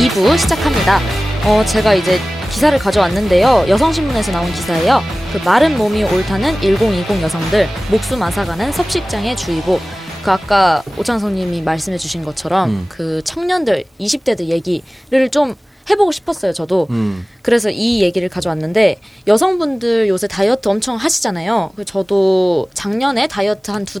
2부 시작합니다. 어, 제가 이제 기사를 가져왔는데요. 여성신문에서 나온 기사예요. 그 마른 몸이 옳다는 1020 여성들, 목숨 앗아가는 섭식장의 주의보. 그 아까 오창성님이 말씀해 주신 것처럼 음. 그 청년들, 20대들 얘기를 좀 해보고 싶었어요, 저도. 음. 그래서 이 얘기를 가져왔는데 여성분들 요새 다이어트 엄청 하시잖아요. 그 저도 작년에 다이어트 한 두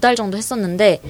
달 정도 했었는데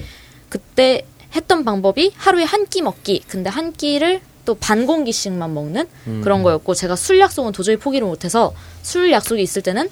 그때 했던 방법이 하루에 한 끼 먹기. 근데 한 끼를 또 반 공기씩만 먹는 그런 거였고 제가 술 약속은 도저히 포기를 못해서 술 약속이 있을 때는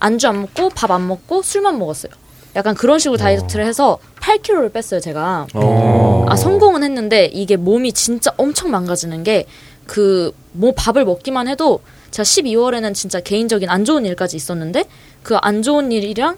안주 안 먹고 밥 안 먹고 술만 먹었어요. 약간 그런 식으로 다이어트를 해서 8kg를 뺐어요, 제가. 어. 아 성공은 했는데 이게 몸이 진짜 엄청 망가지는 게 그 뭐 밥을 먹기만 해도 제가 12월에는 진짜 개인적인 안 좋은 일까지 있었는데 그 안 좋은 일이랑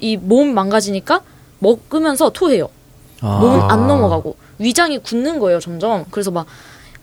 이 몸 망가지니까 먹으면서 토해요. 아. 몸은 안 넘어가고 위장이 굳는 거예요 점점. 그래서 막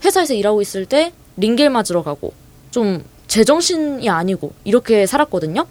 회사에서 일하고 있을 때 링겔 맞으러 가고 좀 제정신이 아니고 이렇게 살았거든요.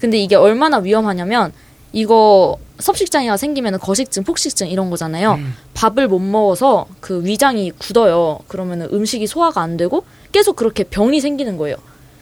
근데 이게 얼마나 위험하냐면 이거 섭식장애가 생기면 거식증, 폭식증 이런 거잖아요. 밥을 못 먹어서 그 위장이 굳어요. 그러면 음식이 소화가 안 되고 계속 그렇게 병이 생기는 거예요.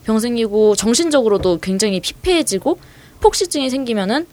병 생기고 정신적으로도 굉장히 피폐해지고 폭식증이 생기면은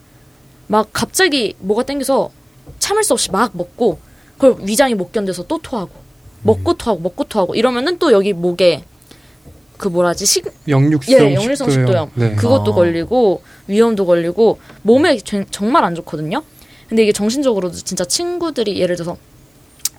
막 갑자기 뭐가 땡겨서 참을 수 없이 막 먹고 그걸 위장이 못 견뎌서 또 토하고 먹고 토하고 먹고 토하고 이러면은 또 여기 목에 그 뭐라지 식 역류성 예, 역류성 식도염. 네. 그것도 아. 걸리고 위염도 걸리고 몸에 전- 정말 안 좋거든요. 근데 이게 정신적으로도 진짜 친구들이 예를 들어서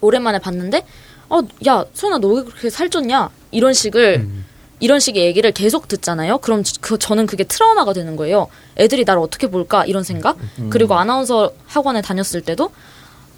오랜만에 봤는데 어, 야, 소연아 너 왜 그렇게 살쪘냐? 이런 식을 음. 이런 식의 얘기를 계속 듣잖아요. 그럼 저- 그 저는 그게 트라우마가 되는 거예요. 애들이 나를 어떻게 볼까 이런 생각. 그리고 아나운서 학원에 다녔을 때도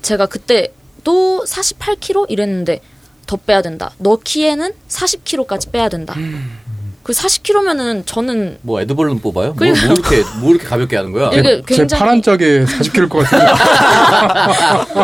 제가 그때 또 48kg 이랬는데 더 빼야 된다. 너 키에는 40kg까지 빼야 된다. 그 40kg면은 저는 뭐 에드벌룬 뽑아요? 뭐, 그러니까- 뭐 이렇게 뭐 이렇게 가볍게 하는 거야? 이게 제 굉장히 파란 짝에 40kg일 것 같은데.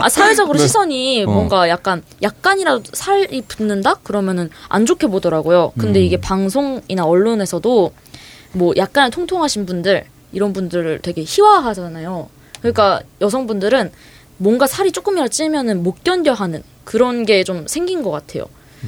아, 사회적으로 네. 시선이 어. 뭔가 약간 약간이라도 살이 붙는다 그러면은 안 좋게 보더라고요. 근데 음. 이게 방송이나 언론에서도 뭐 약간 통통하신 분들 이런 분들을 되게 희화하잖아요. 그러니까 여성분들은 뭔가 살이 조금이라도 찌면은 못 견뎌 하는 그런 게 좀 생긴 것 같아요.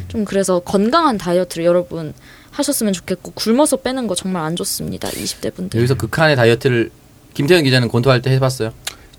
좀 그래서 건강한 다이어트를 여러분 하셨으면 좋겠고 굶어서 빼는 거 정말 안 좋습니다. 20대 분들. 여기서 극한의 다이어트를 김태현 기자는 권투할 때 해봤어요?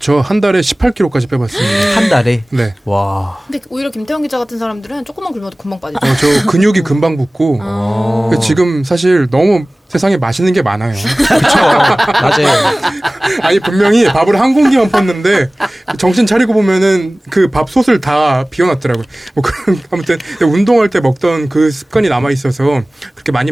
저 한 달에 18kg까지 빼봤습니다. 한 달에 네. 와 근데 오히려 김태형 기자 같은 사람들은 조금만 굶어도 금방 빠지죠. 어, 저 근육이 금방 붙고 아. 그 지금 사실 너무 세상에 맛있는 게 많아요. 맞아요. 아니 분명히 밥을 한 공기만 펐는데 정신 차리고 보면은 그 밥솥을 다 비워놨더라고요. 뭐 그런 아무튼 운동할 때 먹던 그 습관이 남아 있어서 그렇게 많이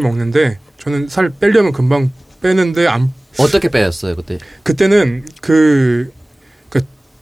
먹는데 저는 살 빼려면 금방 빼는데 안 어떻게 빼였어요 그때? 그때는 그, 그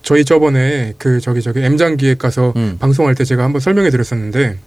저희 저번에 그 저기 저기 M장 기획 가서 음. 방송할 때 제가 한번 설명해 드렸었는데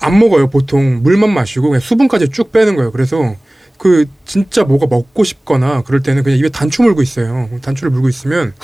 안 먹어요 보통 물만 마시고 그냥 수분까지 쭉 빼는 거예요 그래서 그 진짜 뭐가 먹고 싶거나 그럴 때는 그냥 입에 단추 물고 있어요 단추를 물고 있으면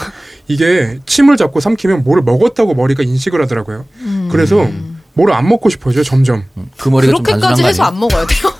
이게 침을 잡고 삼키면 뭐를 먹었다고 머리가 인식을 하더라고요 그래서 뭐를 안 먹고 싶어져요 점점 그 머리가 그렇게까지 거 해서? 안 먹어야 돼요.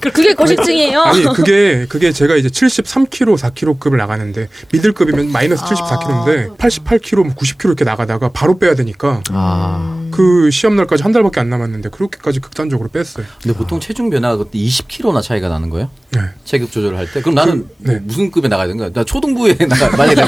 그게 거식증이에요. 아니 그게 그게 제가 이제 73kg, 4kg급을 나가는데 미들급이면 마이너스 74kg인데 88kg, 90kg 이렇게 나가다가 바로 빼야 되니까 아 그 시험 날까지 한 달밖에 안 남았는데 그렇게까지 극단적으로 뺐어요. 근데 보통 체중 변화가 그때 20kg나 차이가 나는 거예요? 네. 체격 조절을 할 때? 그럼 나는 네. 뭐 무슨 급에 나가야 되는 거야? 나 초등부에 나가 만약에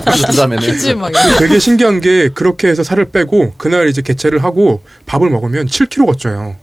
퀴즈 막 되게 신기한 게 그렇게 해서 살을 빼고 그날 이제 개체를 하고 밥을 먹으면 7kg가 쪄요.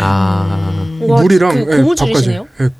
아. 와, 물이랑 그 예, 고무줄이시네요. 밥까지. 예,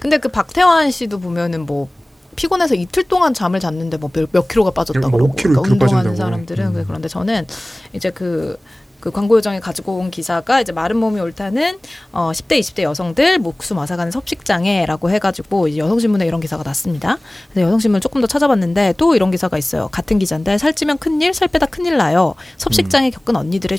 근데 그 박태환 씨도 보면은 뭐 피곤해서 이틀 동안 잠을 잤는데 뭐몇 킬로가 빠졌다고 뭐 그러고 5kg, 그러니까 6kg 운동하는 빠진다고. 사람들은 음. 그런데 저는 이제 그 그 광고 요정에 가지고 온 기사가 이제 마른 몸이 옳다는 어 10대 20대 여성들 목숨 앗아가는 섭식장애라고 해가지고 이제 여성신문에 이런 기사가 났습니다. 그래서 여성신문 조금 더 찾아봤는데 또 이런 기사가 있어요. 같은 기자인데 살찌면 큰일, 살 빼다 큰일 나요. 섭식장애 겪은 언니들의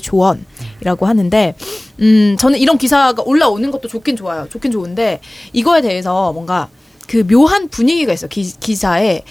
조언이라고 하는데 음 저는 이런 기사가 올라오는 것도 좋긴 좋아요. 좋긴 좋은데 이거에 대해서 뭔가 그 묘한 분위기가 있어 기, 기사에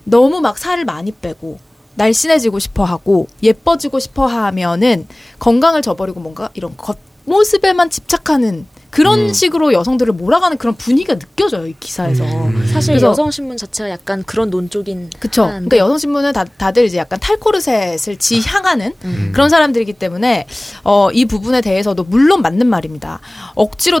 너무 막 살을 많이 빼고 날씬해지고 싶어 하고 예뻐지고 싶어 하면은 건강을 저버리고 뭔가 이런 겉모습에만 집착하는 그런 음. 식으로 여성들을 몰아가는 그런 분위기가 느껴져요 이 기사에서. 사실 그래서- 여성 신문 자체가 약간 그런 논쪽인 그쵸. 한데. 그러니까 여성 신문은 다, 다들 이제 약간 탈코르셋을 지향하는 음. 그런 사람들이기 때문에 어, 이 부분에 대해서도 물론 맞는 말입니다. 억지로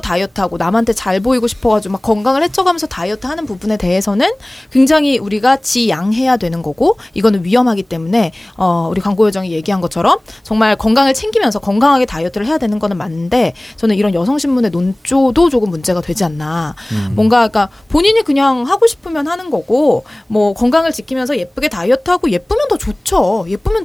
다이어트하고 남한테 잘 보이고 싶어가지고 막 건강을 해쳐가면서 다이어트하는 부분에 대해서는 굉장히 우리가 지양해야 되는 거고 이거는 위험하기 때문에 어, 우리 광고 요정이 얘기한 것처럼 정말 건강을 챙기면서 건강하게 다이어트를 해야 되는 거는 맞는데 저는 이런 여성 신문의 논 조도 조금 문제가 되지 않나. 뭔가 그러니까 본인이 그냥 하고 싶으면 하는 거고 뭐 건강을 지키면서 예쁘게 다이어트하고 예쁘면 더 좋죠. 예쁘면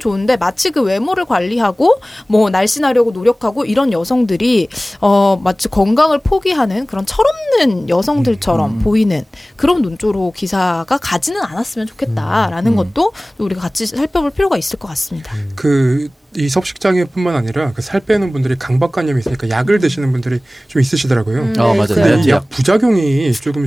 좋은데 마치 그 외모를 관리하고 뭐 날씬하려고 노력하고 이런 여성들이 어 마치 건강을 포기하는 그런 철없는 여성들처럼 보이는 그런 논조로 기사가 가지는 않았으면 좋겠다라는 것도 우리가 같이 살펴볼 필요가 있을 것 같습니다. 그 이 섭식장애뿐만 아니라 그 살 빼는 분들이 강박관념이 있으니까 약을 드시는 분들이 좀 있으시더라고요. 음, 어, 네, 맞아요. 그- 근데 이 네, 약 부작용이 조금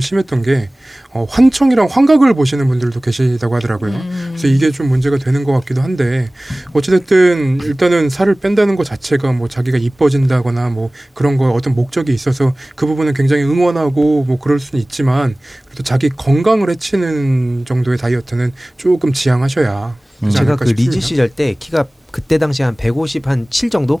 심했던 게 어, 환청이랑 환각을 보시는 분들도 계시다고 하더라고요. 음. 그래서 이게 좀 문제가 되는 것 같기도 한데 어찌됐든 일단은 살을 뺀다는 것 자체가 뭐 자기가 이뻐진다거나 뭐 그런 거 어떤 목적이 있어서 그 부분은 굉장히 응원하고 뭐 그럴 수는 있지만 그래도 자기 건강을 해치는 정도의 다이어트는 조금 지양하셔야 되지 제가 그 리즈 싶습니다. 시절 때 키가 그때 당시 한 150 한 7 정도?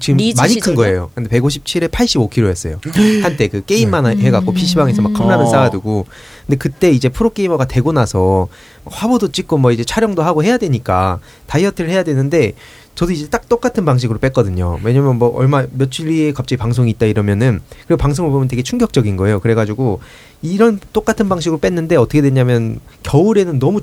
지금 많이 큰? 거예요. 근데 157에 85kg였어요. 한때 그 게임만 음. 해갖고 PC방에서 막 컵라면 어. 쌓아두고. 근데 그때 이제 프로게이머가 되고 나서 화보도 찍고 뭐 이제 촬영도 하고 해야 되니까 다이어트를 해야 되는데 저도 이제 딱 똑같은 방식으로 뺐거든요. 왜냐면 뭐 얼마 며칠 뒤에 갑자기 방송이 있다 이러면은 그리고 방송을 보면 되게 충격적인 거예요. 그래가지고 이런 똑같은 방식으로 뺐는데 어떻게 됐냐면 겨울에는 너무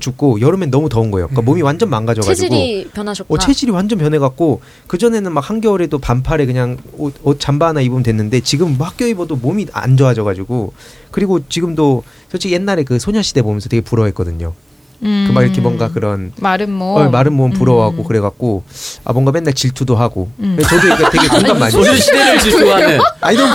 춥고 여름엔 너무 더운 거예요. 그러니까 몸이 완전 망가져가지고 체질이 변하셨구나. 어, 체질이 완전 변해갖고 그 전에는 막 한겨울에도 반팔에 그냥 옷, 옷 잠바 하나 입으면 됐는데 지금 뭐 학교 입어도 몸이 안 좋아져가지고 그리고 지금도 솔직히 옛날에 그 소녀시대 보면서 되게 부러워했거든요. 그막 이렇게 뭔가 그런 마른 몸, 어, 마른 몸 부러워하고 음. 그래갖고 아 뭔가 맨날 질투도 하고 음. 저도 이게 되게 공감 많이 해요. 시대를 질투하는 아니 너무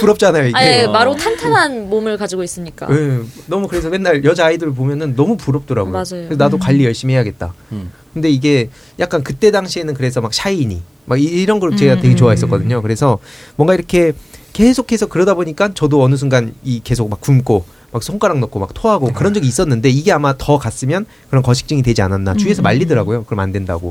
부럽잖아요 이게. 아예 어. 마로 탄탄한 몸을 가지고 있으니까. 예, 너무 그래서 맨날 여자 아이돌 보면은 너무 부럽더라고요. 맞아요. 그래서 나도 관리 열심히 해야겠다. 음. 근데 이게 약간 그때 당시에는 그래서 막 샤이니 막 이- 이런 걸 제가 음, 되게 음, 좋아했었거든요. 그래서 뭔가 이렇게 계속해서 그러다 보니까 저도 어느 순간 이 계속 막 굶고 막 손가락 넣고 막 토하고 그런 적이 있었는데 이게 아마 더 갔으면 그런 거식증이 되지 않았나 주위에서 음. 말리더라고요. 그럼 안 된다고.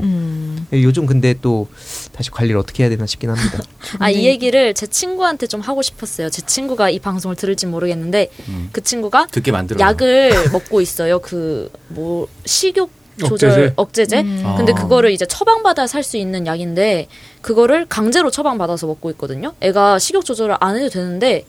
음. 요즘 근데 또 다시 관리를 어떻게 해야 되나 싶긴 합니다. 아, 이 얘기를 제 친구한테 좀 하고 싶었어요. 제 친구가 이 방송을 들을지 모르겠는데 음. 그 친구가 듣게 만들어. 약을 먹고 있어요. 그 뭐 식욕 조절 억제제? 억제제. 음. 근데 아. 그거를 이제 처방받아 살 수 있는 약인데 그거를 강제로 처방받아서 먹고 있거든요. 애가 식욕 조절을 안 해도 되는데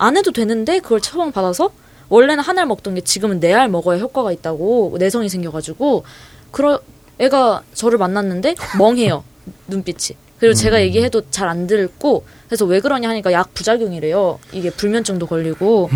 안 해도 되는데 그걸 처방받아서 원래는 한 알 먹던 게 지금은 네 알 먹어야 효과가 있다고 내성이 생겨가지고 그러 애가 저를 만났는데 멍해요 눈빛이. 그리고 제가 얘기해도 잘 안 듣고 그래서 왜 그러냐 하니까 약 부작용이래요. 이게 불면증도 걸리고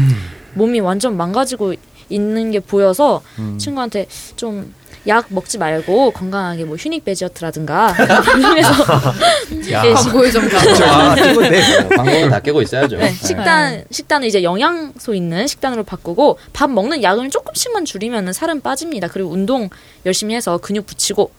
몸이 완전 망가지고 있는 게 보여서 음. 친구한테 좀 약 먹지 말고 건강하게 뭐 휴닉 베지어트라든가 이러면서 야. 예, 광고의 정답. 아, 방법은 다 깨고 있어야죠. 네, 식단 식단을 이제 영양소 있는 식단으로 바꾸고 밥 먹는 양을 조금씩만 줄이면은 살은 빠집니다. 그리고 운동 열심히 해서 근육 붙이고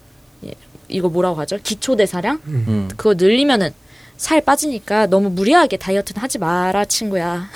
예, 이거 뭐라고 하죠? 기초 대사량 음. 그거 늘리면은 살 빠지니까 너무 무리하게 다이어트는 하지 마라 친구야.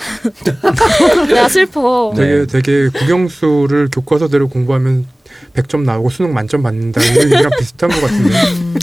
내가 슬퍼. 네. 되게 되게 국영수를 교과서대로 공부하면 100점 나오고 수능 만점 받는다 이런 얘기랑 비슷한 것 같은데.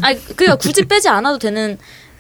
아, 그니까 굳이 빼지 않아도 되는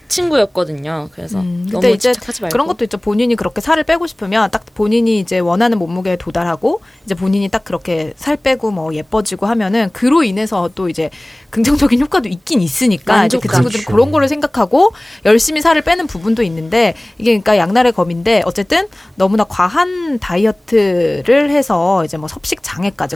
친구였거든요. 그래서 음, 너무 근데 이제 집착하지 말고. 그런 것도 있죠. 본인이 그렇게 살을 빼고 싶으면 딱 본인이 이제 원하는 몸무게에 도달하고 이제 본인이 딱 그렇게 살 빼고 뭐 예뻐지고 하면은 그로 인해서 또 이제 긍정적인 효과도 있긴 있으니까 이제 그. 친구들은 그런 거를 생각하고 열심히 살을 빼는 부분도 있는데 이게 그러니까 양날의 검인데 어쨌든 너무나 과한 다이어트를 해서 이제 뭐 섭식 장애까지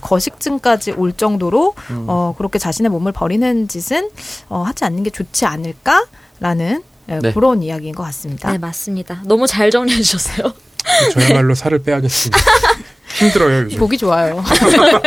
거식증까지 올 정도로 어 그렇게 자신의 몸을 버리는 짓은 어 하지 않는 게 좋지 않을까 라는 예, 네. 그런 이야기인 것 같습니다. 네, 맞습니다. 너무 잘 정리해 주셨어요. 저야말로 살을 빼야겠습니다. 힘들어요 요즘. 보기 좋아요.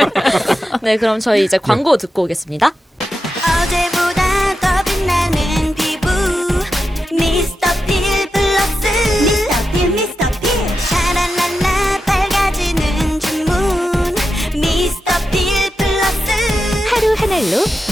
네, 그럼 저희 이제 광고 듣고 오겠습니다.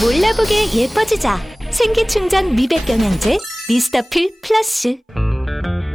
몰라보게 예뻐지자. 생기충전 미백 영양제 미스터필 플러스.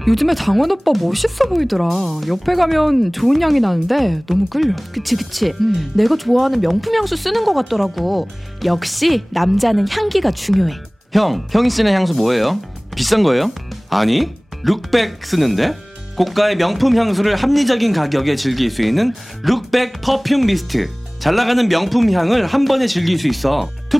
요즘에 장원 오빠 멋있어 보이더라. 옆에 가면 좋은 향이 나는데 너무 끌려. 그치 그치. 음. 내가 좋아하는 명품 향수 쓰는 것 같더라고. 역시 남자는 향기가 중요해. 형, 형이 쓰는 향수 뭐예요? 비싼 거예요? 아니, 룩백 쓰는데? 고가의 명품 향수를 합리적인 가격에 즐길 수 있는 룩백 perfume mist. 잘 나가는 명품 향을 한 번에 즐길 수 있어. 2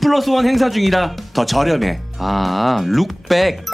플러스 1 행사 중이라 더 저렴해. 아, 룩백.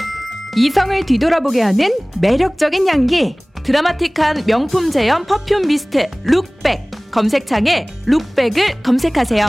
이성을 뒤돌아보게 하는 매력적인 향기. 드라마틱한 명품 제형 perfume mist 룩백. 검색창에 룩백을 검색하세요.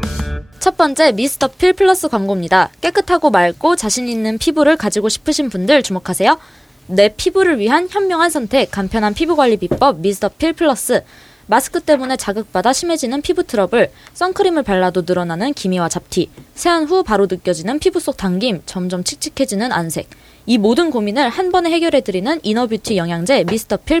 첫 번째 미스터 필 플러스 광고입니다. 깨끗하고 맑고 자신 있는 피부를 가지고 싶으신 분들 주목하세요. 내 피부를 위한 현명한 선택, 간편한 피부 관리 비법 미스터 필 플러스. 마스크 때문에 자극받아 심해지는 피부 트러블, 선크림을 발라도 늘어나는 기미와 잡티, 세안 후 바로 느껴지는 피부 속 당김, 점점 칙칙해지는 안색. 이 모든 고민을 한 번에 해결해드리는 inner beauty 영양제 미스터 필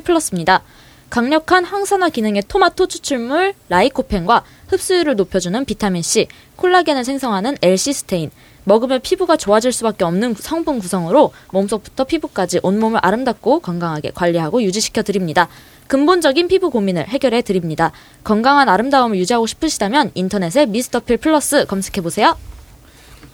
플러스입니다. 강력한 항산화 기능의 토마토 추출물 라이코펜과 흡수율을 높여주는 비타민C, 콜라겐을 생성하는 L시스테인, 먹으면 피부가 좋아질 수밖에 없는 성분 구성으로 몸속부터 피부까지 온몸을 아름답고 건강하게 관리하고 유지시켜 드립니다. 근본적인 피부 고민을 해결해 드립니다. 건강한 아름다움을 유지하고 싶으시다면 인터넷에 미스터필 플러스 검색해 보세요.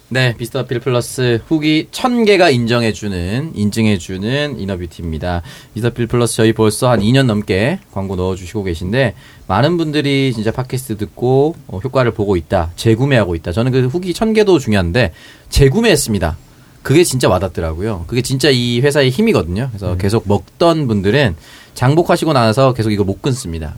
네, 미스터 필 플러스 후기 1000개가 인정해주는, 인증해주는 이너뷰티입니다. 미스터 필 플러스 저희 벌써 한 2년 넘게 광고 넣어주시고 계신데, 많은 분들이 진짜 팟캐스트 듣고 어, 효과를 보고 있다, 재구매하고 있다. 저는 그 후기 1000개도 중요한데, 재구매했습니다. 그게 진짜 와닿더라고요. 그게 진짜 이 회사의 힘이거든요. 그래서 계속 먹던 분들은 장복하시고 나서 계속 이거 못 끊습니다.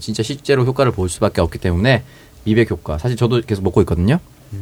진짜 실제로 효과를 볼 수밖에 없기 때문에 미백 효과. 사실 저도 계속 먹고 있거든요.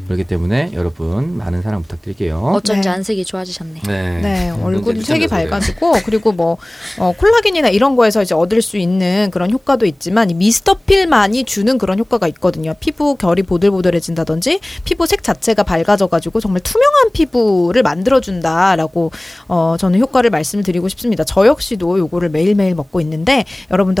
그렇기 때문에 여러분 많은 사랑 부탁드릴게요. 어쩐지 네. 안색이 좋아지셨네. 네. 네, 음, 얼굴이 눈 색이 밝아지고 그리고 뭐 어, 콜라겐이나 이런 거에서 이제 얻을 수 있는 그런 효과도 있지만 이 미스터필만이 주는 그런 효과가 있거든요. 피부 결이 보들보들해진다든지 피부 색 자체가 밝아져가지고 정말 투명한 피부를 만들어준다라고 어, 저는 효과를 말씀을 드리고 싶습니다. 저 역시도 요거를 매일매일 먹고 있는데 여러분도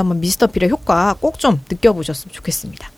한번 미스터필의 효과 꼭 좀 느껴보셨으면 좋겠습니다.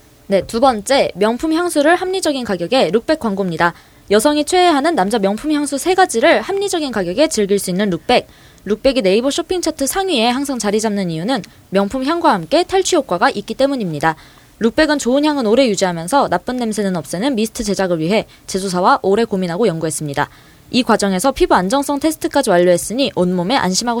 네, 두 번째 명품 향수를 합리적인 가격에 룩백 광고입니다. 여성이 최애하는 남자 명품 향수 세 가지를 합리적인 가격에 즐길 수 있는 룩백. 룩백이 네이버 쇼핑 차트 상위에 항상 자리 잡는 이유는 명품 향과 함께 탈취 효과가 있기 때문입니다. 룩백은 좋은 향은 오래 유지하면서 나쁜 냄새는 없애는 미스트 제작을 위해 제조사와 오래 고민하고 연구했습니다. 이 과정에서 피부 안정성 테스트까지 완료했으니 온몸에 안심하고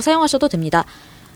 사용하셔도 됩니다.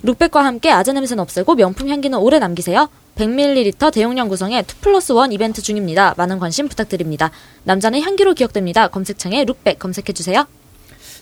룩백과 함께 아재 냄새는 없애고 명품 향기는 오래 남기세요. 100ml 대용량 구성의 2 플러스 1 이벤트 중입니다. 많은 관심 부탁드립니다. 남자는 향기로 기억됩니다. 검색창에 룩백 검색해주세요.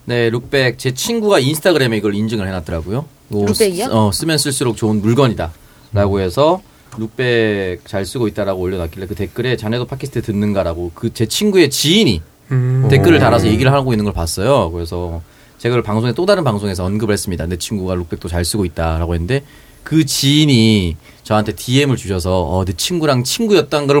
네, 룩백 제 친구가 인스타그램에 이걸 인증을 해놨더라고요. 룩백이요? 쓰- 어, 쓰면 쓸수록 좋은 물건이다 라고 해서 룩백 잘 쓰고 있다라고 올려놨길래 그 댓글에 자네도 팟캐스트 듣는가라고 그 제 친구의 지인이 음. 댓글을 달아서 얘기를 하고 있는 걸 봤어요. 그래서 제가 그걸 방송에 또 다른 방송에서 언급을 했습니다. 내 친구가 룩백도 잘 쓰고 있다라고 했는데 그 지인이 저한테 DM을 주셔서 어, 내 친구랑 친구였다는 걸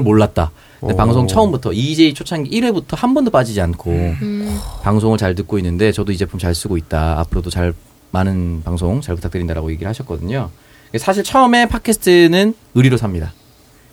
몰랐다. 근데 오. 방송 처음부터 EJ 초창기 1회부터 한 번도 빠지지 않고 음. 방송을 잘 듣고 있는데 저도 이 제품 잘 쓰고 있다. 앞으로도 잘 많은 방송 잘 부탁드린다라고 얘기를 하셨거든요. 사실 처음에 팟캐스트는 의리로 삽니다.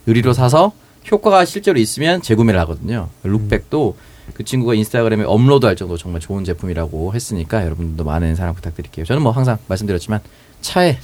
의리로 사서 효과가 실제로 있으면 재구매를 하거든요. 룩백도 그 친구가 인스타그램에 업로드할 정도로 정말 좋은 제품이라고 했으니까 여러분들도 많은 사랑 부탁드릴게요. 저는 뭐 항상 말씀드렸지만 차에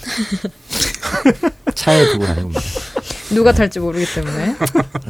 차에 두고 다니고 있습니다. 누가 탈지 모르기 때문에.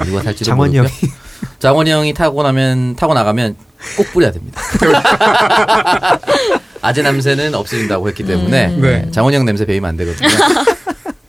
누가 탈지도 장원이 모르고요. 장원이 형이 타고 나면 타고 나가면 꼭 뿌려야 됩니다. 아재 냄새는 없어진다고 했기 때문에 음. 네. 장원이 형 냄새 배이면 안 되거든요.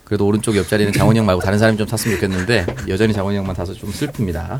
그래도 오른쪽 옆자리는 장원이 형 말고 다른 사람이 좀 탔으면 좋겠는데 여전히 장원이 형만 타서 좀 슬픕니다.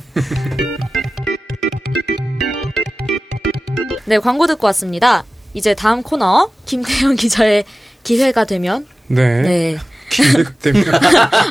네, 광고 듣고 왔습니다. 이제 다음 코너 김태형 기자의 기회가 되면 네. 네. 기회가 되면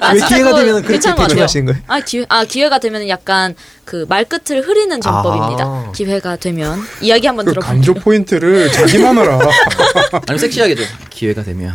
아, 왜 기회가 되면 그렇게. 대충하시는 거예요? 아, 기회, 아, 기회가 되면 약간 그 말끝을 흐리는 전법입니다. 아. 기회가 되면 이야기 한번 그 들어볼게요. 간조 포인트를 자기만 알아. 아니면 섹시하게 좀 기회가 되면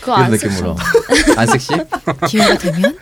그거 이런 안 느낌으로 안 섹시? 기회가 되면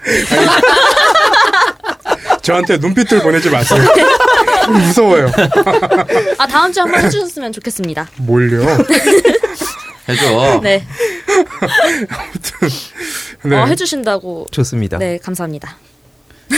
저한테 눈빛들 보내지 마세요. 무서워요. 아, 다음 주에 한번 해주셨으면 좋겠습니다. 뭘요? 해줘. 네. 네. 어, 해주신다고. 좋습니다. 네, 감사합니다.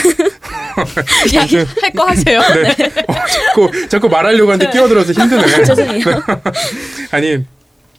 할 거 하세요. 네. 어, 자꾸 자꾸 말하려고 하는데 끼어들어서 힘드네. 죄송해요. 아니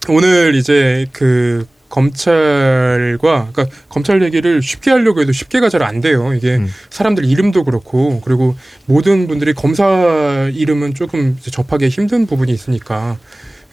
오늘 이제 그 검찰과 그러니까 검찰 얘기를 쉽게 하려고 해도 쉽게가 잘 안 돼요. 이게 음. 사람들 이름도 그렇고 그리고 모든 분들이 검사 이름은 조금 접하기 힘든 부분이 있으니까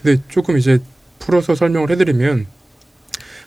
근데 조금 이제 풀어서 설명을 해드리면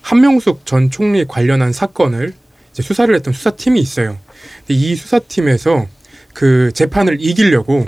한명숙 전 총리 관련한 사건을 이제 수사를 했던 수사팀이 있어요. 근데 이 수사팀에서 그 재판을 이기려고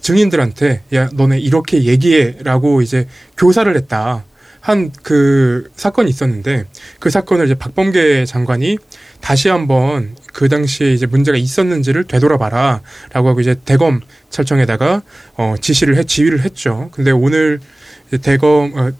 증인들한테 야 너네 이렇게 얘기해라고 이제 교사를 했다. 한 그 사건이 있었는데 그 사건을 이제 박범계 장관이 다시 한번 그 당시에 이제 문제가 있었는지를 되돌아봐라라고 하고 이제 대검 찰청에다가 어 지시를 해 지휘를 했죠. 근데 오늘 이제 대검 어,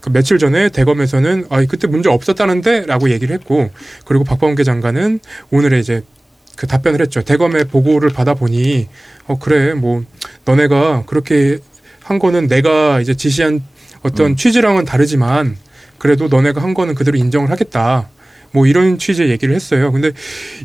그 며칠 전에 대검에서는 아 그때 문제 없었다는데라고 얘기를 했고 그리고 박범계 장관은 오늘에 이제 그 답변을 했죠. 대검의 보고를 받아보니 어 그래 뭐 너네가 그렇게 한 거는 내가 이제 지시한 어떤 취지랑은 다르지만 그래도 너네가 한 거는 그대로 인정을 하겠다. 뭐 이런 취지의 얘기를 했어요. 근데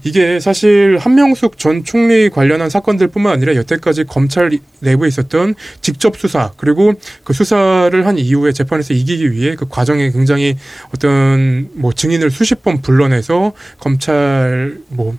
이게 사실 한명숙 전 총리 관련한 사건들뿐만 아니라 여태까지 검찰 내부에 있었던 직접 수사 그리고 그 수사를 한 이후에 재판에서 이기기 위해 그 과정에 굉장히 어떤 뭐 증인을 수십 번 불러내서 검찰 뭐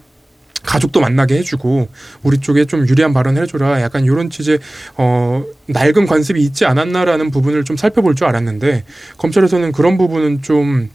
가족도 만나게 해주고 우리 쪽에 좀 유리한 발언을 해줘라. 약간 이런 취지의 어 낡은 관습이 있지 않았나라는 부분을 좀 살펴볼 줄 알았는데 검찰에서는 그런 부분은 좀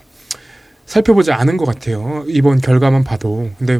살펴보지 않은 것 같아요. 이번 결과만 봐도. 근데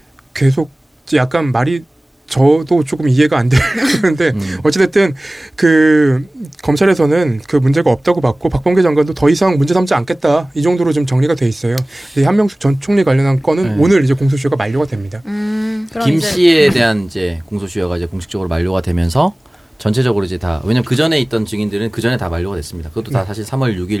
계속 약간 말이 저도 조금 이해가 안 되는데 음. 어찌됐든 그 검찰에서는 그 문제가 없다고 봤고 박범계 장관도 더 이상 문제 삼지 않겠다 이 정도로 좀 정리가 돼 있어요. 이 한명숙 전 총리 관련한 건은 네. 오늘 이제 공소시효가 만료가 됩니다. 음, 김 씨에 대한 이제 공소시효가 이제 공식적으로 만료가 되면서 전체적으로 이제 다 왜냐면 그 전에 있던 증인들은 그 전에 다 만료가 됐습니다. 그것도 다 사실 3월 6일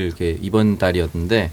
이렇게 이번 달이었는데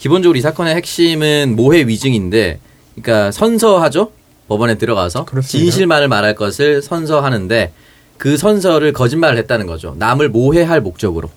기본적으로 이 사건의 핵심은 모해 위증인데, 그러니까 선서하죠. 법원에 들어가서 그렇습니다. 진실만을 말할 것을 선서하는데 그 선서를 거짓말을 했다는 거죠. 남을 모해할 목적으로.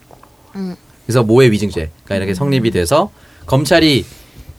음. 그래서 모해 위증죄가 이렇게 성립이 돼서 검찰이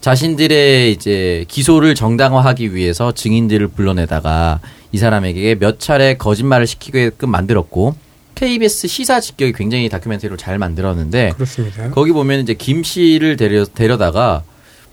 자신들의 이제 기소를 정당화하기 위해서 증인들을 불러내다가 이 사람에게 몇 차례 거짓말을 시키게끔 만들었고 KBS 시사 직격이 굉장히 다큐멘터리로 잘 만들었는데 그렇습니다. 거기 보면 이제 김 씨를 데려, 데려다가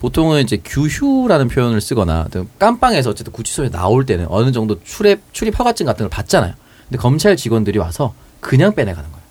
보통은 이제 규휴라는 표현을 쓰거나 깜빵에서 어쨌든 구치소에 나올 때는 어느 정도 출입 출입 허가증 같은 걸 받잖아요. 근데 검찰 직원들이 와서 그냥 빼내가는 거예요.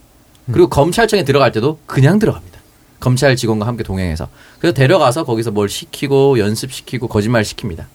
그리고 검찰청에 들어갈 때도 그냥 들어갑니다. 검찰 직원과 함께 동행해서 그래서 데려가서 거기서 뭘 시키고 연습시키고 거짓말 시킵니다.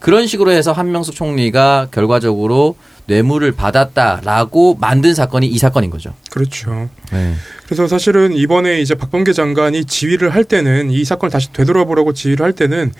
그런 식으로 해서 한명숙 총리가 결과적으로 뇌물을 받았다라고 만든 사건이 이 사건인 거죠. 그렇죠. 네. 그래서 사실은 이번에 이제 박범계 장관이 지휘를 할 때는 이 사건을 다시 되돌아보라고 지휘를 할 때는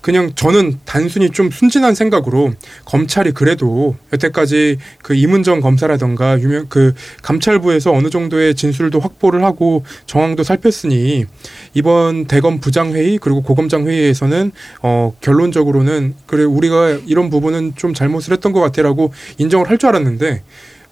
그냥 저는 단순히 좀 순진한 생각으로 검찰이 그래도 여태까지 그 이문정 검사라던가 유명 그 감찰부에서 어느 정도의 진술도 확보를 하고 정황도 살폈으니 이번 대검 부장 회의 그리고 고검장 회의에서는 어 결론적으로는 그래 우리가 이런 부분은 좀 잘못을 했던 것 같아라고 인정을 할 줄 알았는데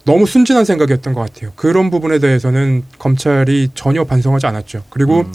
너무 순진한 생각이었던 것 같아요. 그런 부분에 대해서는 검찰이 전혀 반성하지 않았죠. 그리고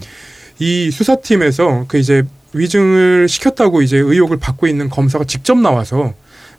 이 수사팀에서 그 이제 위증을 시켰다고 이제 의혹을 받고 있는 검사가 직접 나와서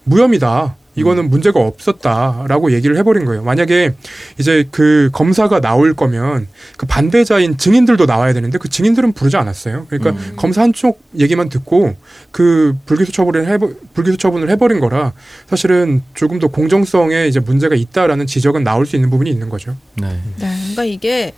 무혐의다. 이거는 문제가 없었다라고 얘기를 해버린 거예요. 만약에 이제 그 검사가 나올 거면 그 반대자인 증인들도 나와야 되는데 그 증인들은 부르지 않았어요. 그러니까 음. 검사 한쪽 얘기만 듣고 그 불기소 처분을 해 불기소 처분을 해버린 거라 사실은 조금 더 공정성에 이제 문제가 있다라는 지적은 나올 수 있는 부분이 있는 거죠. 네. 네, 그러니까 이게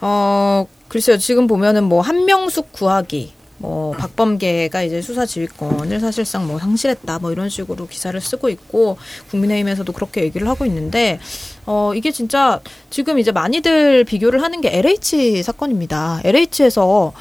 어 글쎄요 지금 보면은 뭐 한명숙 구하기 뭐 박범계가 이제 수사 지휘권을 사실상 뭐 상실했다 뭐 이런 식으로 기사를 쓰고 있고 국민의힘에서도 그렇게 얘기를 하고 있는데 어 이게 진짜 지금 이제 많이들 비교를 하는 게 LH 사건입니다. LH에서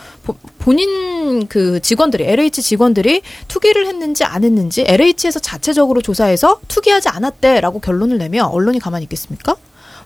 본인 그 직원들이 LH 직원들이 투기를 했는지 안 했는지 LH에서 자체적으로 조사해서 투기하지 않았대라고 결론을 내면 언론이 가만히 있겠습니까?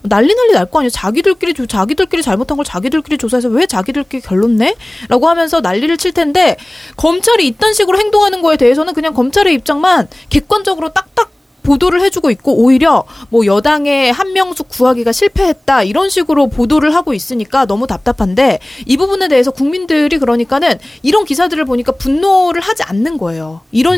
난리 난리 날 거 아니에요. 자기들끼리 조- 자기들끼리 잘못한 걸 자기들끼리 조사해서 왜 자기들끼리 결론 내? 라고 하면서 난리를 칠 텐데 검찰이 이딴 식으로 행동하는 거에 대해서는 그냥 검찰의 입장만 객관적으로 딱딱 보도를 해주고 있고 오히려 뭐 여당의 한명숙 구하기가 실패했다 이런 식으로 보도를 하고 있으니까 너무 답답한데 이 부분에 대해서 국민들이 그러니까는 이런 기사들을 보니까 분노를 하지 않는 거예요. 이런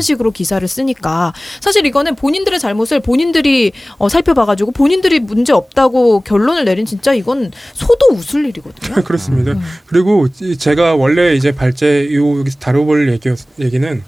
식으로 기사를 쓰니까 사실 이거는 본인들의 잘못을 본인들이 어, 살펴봐가지고 본인들이 문제 없다고 결론을 내린 진짜 이건 소도 웃을 일이거든요. 그렇습니다. 그리고 이- 제가 원래 이제 발제 요 여기서 다뤄볼 얘기 얘기는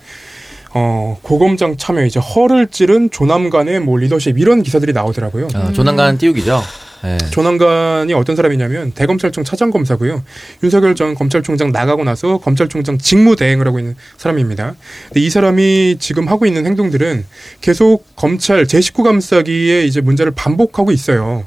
어 고검장 참여 이제 허를 찌른 조남관의 뭐 리더십 이런 기사들이 나오더라고요. 어, 조난간 띄우기죠. 예. 조남관이 어떤 사람이냐면 대검찰청 차장검사고요. 윤석열 전 검찰총장 나가고 나서 검찰총장 직무대행을 하고 있는 사람입니다. 근데 이 사람이 지금 하고 있는 행동들은 계속 검찰 제19 감싸기에 이제 문제를 반복하고 있어요.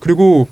그리고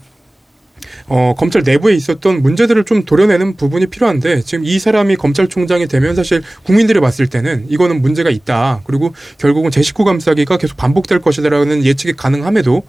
어, 검찰 내부에 있었던 문제들을 좀 도려내는 부분이 필요한데 지금 이 사람이 검찰총장이 되면 사실 국민들이 봤을 때는 이거는 문제가 있다. 그리고 결국은 제19 감싸기가 계속 반복될 것이다라는 예측이 가능함에도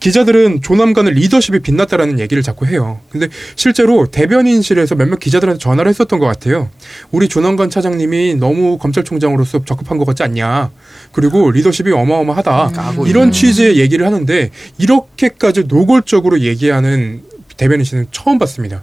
기자들은 조남관의 리더십이 빛났다라는 얘기를 자꾸 해요. 근데 실제로 대변인실에서 몇몇 기자들한테 전화를 했었던 것 같아요. 우리 조남관 차장님이 너무 검찰총장으로서 적합한 것 같지 않냐. 그리고 리더십이 어마어마하다. 이런 취지의 얘기를 하는데 이렇게까지 노골적으로 얘기하는 대변인실은 처음 봤습니다.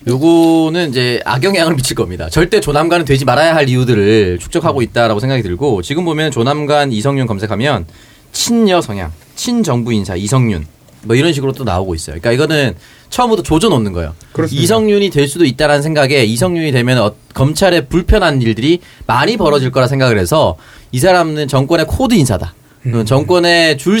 요거는 이제 악영향을 미칠 겁니다. 절대 조남관은 되지 말아야 할 이유들을 축적하고 있다라고 생각이 들고 지금 보면 조남관 이성윤 검색하면 친여 성향, 친정부 인사 이성윤 뭐 이런 식으로 또 나오고 있어요. 그러니까 이거는 처음부터 조져 놓는 거예요. 그렇습니다. 이성윤이 될 수도 있다라는 생각에 이성윤이 되면 어, 검찰에 불편한 일들이 많이 벌어질 거라 생각을 해서 이 사람은 정권의 코드 인사다. 그 정권에 줄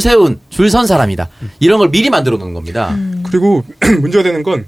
세운 줄 선 사람이다. 이런 걸 미리 만들어 놓은 겁니다. 그리고 문제가 되는 건,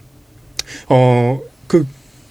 어, 그,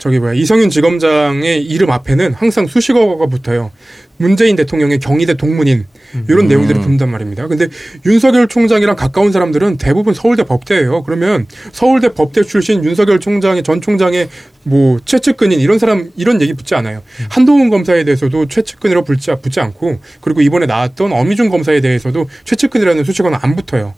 저기 뭐야, 이성윤 지검장의 이름 앞에는 항상 수식어가 붙어요. 문재인 대통령의 경희대 동문인, 이런 음. 내용들이 붙는단 말입니다. 근데 윤석열 총장이랑 가까운 사람들은 대부분 서울대 법대예요. 그러면 서울대 법대 출신 윤석열 총장의 전 총장의 뭐 최측근인 이런 사람, 이런 얘기 붙지 않아요. 한동훈 검사에 대해서도 최측근이라고 붙지, 붙지 않고, 그리고 이번에 나왔던 어미준 검사에 대해서도 최측근이라는 수식어는 안 붙어요.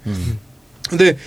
근데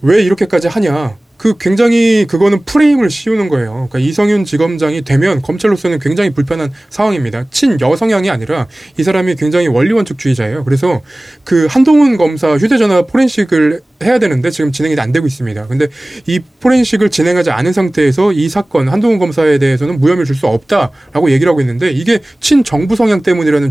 왜 이렇게까지 하냐? 그 굉장히 그거는 프레임을 씌우는 거예요. 그러니까 이성윤 지검장이 되면 검찰로서는 굉장히 불편한 상황입니다. 친 여 성향이 아니라 이 사람이 굉장히 원리 원칙주의자예요. 그래서 그 한동훈 검사 휴대전화 포렌식을 해야 되는데 지금 진행이 안 되고 있습니다. 근데 이 포렌식을 진행하지 않은 상태에서 이 사건 한동훈 검사에 대해서는 무혐의를 줄수 없다라고 얘기를 하고 있는데 이게 친 정부 성향 때문이라는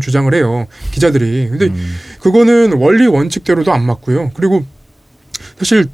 주장을 해요. 기자들이. 근데 그거는 원리 원칙대로도 안 맞고요. 그리고 사실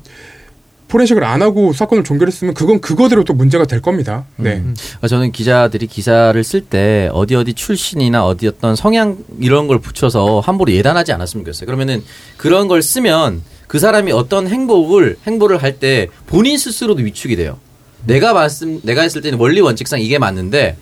포렌식을 안 하고 사건을 종결했으면 그건 그거대로 또 문제가 될 겁니다. 네. 아, 저는 기자들이 기사를 쓸 때 어디 어디 출신이나 어디 어떤 성향 이런 걸 붙여서 함부로 예단하지 않았으면 좋겠어요. 그러면은 그런 걸 쓰면 그 사람이 어떤 행복을 행보를 할 때 본인 스스로도 위축이 돼요. 내가 말씀 내가 했을 때는 원리 원칙상 이게 맞는데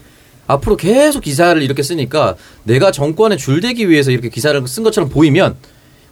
앞으로 계속 기사를 이렇게 쓰니까 내가 정권에 줄대기 위해서 이렇게 기사를 쓴 것처럼 보이면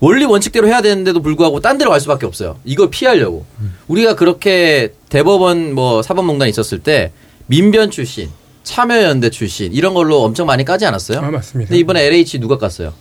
원리 원칙대로 해야 되는데도 불구하고 딴 데로 갈 수밖에 없어요. 이걸 피하려고. 우리가 그렇게 대법원 뭐 사법농단 있었을 때 민변 출신, 참여연대 출신 이런 걸로 엄청 많이 까지 않았어요? 아, 맞습니다. 근데 이번에 LH 누가 깠어요?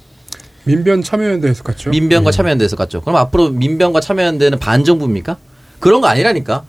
민변 참여연대에서 갔죠. 민변과 참여연대에서 깠죠. 그럼 앞으로 민변과 참여연대는 반정부입니까? 그런 거 아니라니까.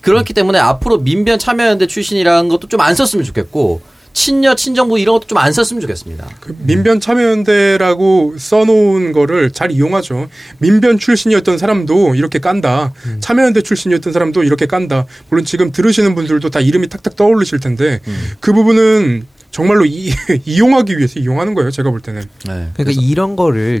그렇기 때문에 앞으로 민변 참여연대 출신이라는 것도 좀 안 썼으면 좋겠고 친여 친정부 이런 것도 좀 안 썼으면 좋겠습니다. 그 민변 참여연대라고 써놓은 거를 잘 이용하죠. 민변 출신이었던 사람도 이렇게 깐다. 참여연대 출신이었던 사람도 이렇게 깐다. 물론 지금 들으시는 분들도 다 이름이 탁탁 떠오르실 텐데 그 부분은 정말로 이, 이용하기 위해서 이용하는 거예요. 제가 볼 때는. 네. 그러니까 이런 거를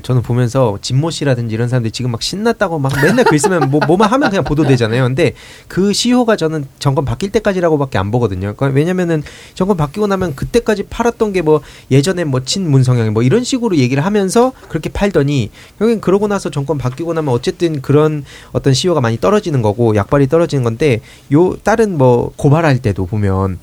저는 보면서 진모 씨라든지 이런 사람들이 지금 막 신났다고 막 맨날 글 쓰면 뭐 뭐만 하면 그냥 보도되잖아요. 근데 그 시효가 저는 정권 바뀔 때까지라고밖에 안 보거든요. 그러니까 왜냐면은 정권 바뀌고 나면 그때까지 팔았던 게 뭐 예전에 뭐 친문성향 뭐 이런 식으로 얘기를 하면서 그렇게 팔더니 결국엔 그러고 나서 정권 바뀌고 나면 어쨌든 그런 어떤 시효가 많이 떨어지는 거고 약발이 떨어지는 건데 요 다른 뭐 고발할 때도 보면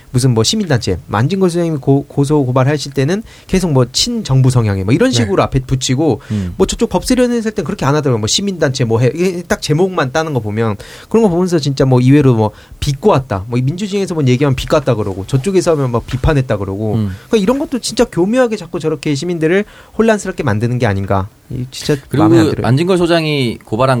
무슨 뭐 시민단체 만진걸 선생님이 고, 고소 고발하실 때는 계속 뭐 친정부 성향의 뭐 이런 식으로 앞에 붙이고 음. 뭐 저쪽 법세련 했을 땐 그렇게 안 하더라고요. 뭐 시민단체 뭐 해. 딱 제목만 따는 거 보면 그런 거 보면서 진짜 뭐 이외로 뭐 비꼬 왔다. 뭐 민주주의에서 뭐 얘기하면 비꼬았다 그러고 저쪽에서 하면 막 비판했다 그러고 음. 그러니까 이런 것도 진짜 교묘하게 자꾸 저렇게 시민들을 혼란스럽게 만드는 게 아닌가. 이 진짜 그리고 마음에 안그 들어요. 안진걸 소장이 고발한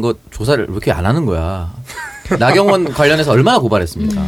것 조사를 왜 이렇게 안 하는 거야? 나경원 관련해서 얼마나 고발했습니까?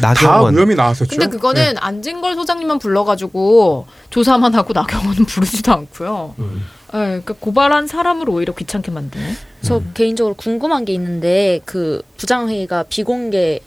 다 나경원. 의험이 나왔었죠. 근데 그거는 안진걸 소장님만 불러가지고 조사만 하고 나경원은 부르지도 않고요. 음. 네, 그러니까 고발한 사람을 오히려 귀찮게 만드네. 저 음. 개인적으로 궁금한 게 있는데 그 부장회의가 비공개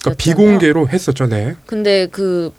그러니까 비공개로 했었죠. 네. 근데 그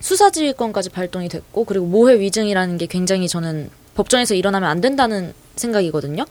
수사지휘권까지 발동이 됐고 그리고 모해 위증이라는 게 굉장히 저는 법정에서 일어나면 안 된다는 생각이거든요.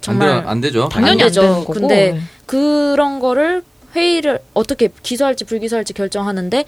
정말 안, 돼, 안 되죠. 당연히 안 되죠. 되는 거고. 근데 네. 그런 거를 회의를 어떻게 기소할지 불기소할지 결정하는데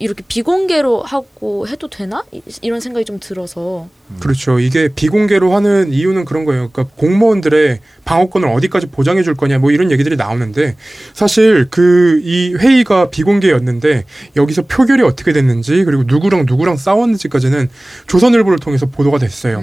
이렇게 비공개로 하고 해도 되나? 이- 이런 생각이 좀 들어서 그렇죠. 이게 비공개로 하는 이유는 그런 거예요. 그러니까 공무원들의 방어권을 어디까지 보장해 줄 거냐 뭐 이런 얘기들이 나오는데 사실 그 이 회의가 비공개였는데 여기서 표결이 어떻게 됐는지 그리고 누구랑 누구랑 싸웠는지까지는 조선일보를 통해서 보도가 됐어요.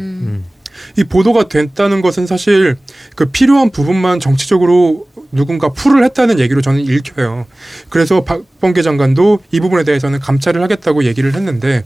이 보도가 됐다는 것은 사실 그 필요한 부분만 정치적으로 누군가 풀을 했다는 얘기로 저는 읽혀요. 그래서 박범계 장관도 이 부분에 대해서는 감찰을 하겠다고 얘기를 했는데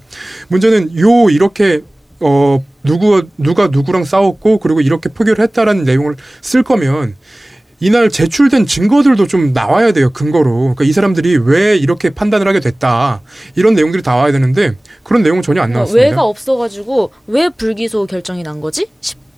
문제는 요 이렇게 어 누구 누가 누구랑 싸웠고 그리고 이렇게 표결을 했다라는 내용을 쓸 거면 이날 제출된 증거들도 좀 나와야 돼요 근거로 그러니까 이 사람들이 왜 이렇게 판단을 하게 됐다 이런 내용들이 나와야 되는데 그런 내용은 전혀 안 나왔습니다. 왜가 없어가지고 왜 불기소 결정이 난 거지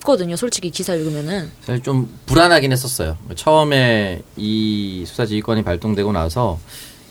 싶거든요. 솔직히 기사 읽으면은 사실 좀 불안하긴 했었어요. 처음에 이 수사지휘권이 발동되고 나서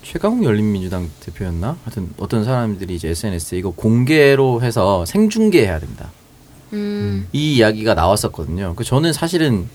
최강욱 열린민주당 대표였나? 하여튼 어떤 사람들이 이제 SNS에 이거 공개로 해서 생중계해야 된다. 음, 이 이야기가 나왔었거든요. 그 저는 사실은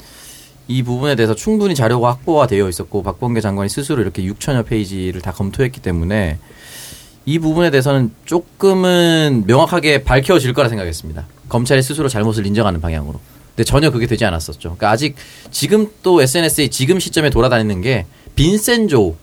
이 부분에 대해서 충분히 자료가 확보가 되어 있었고 박범계 장관이 스스로 이렇게 6천여 페이지를 다 검토했기 때문에 이 부분에 대해서는 조금은 명확하게 밝혀질 거라 생각했습니다. 검찰이 스스로 잘못을 인정하는 방향으로. 근데 전혀 그게 되지 않았었죠. 그러니까 아직 지금 또 SNS에 지금 시점에 돌아다니는 게 빈센조라는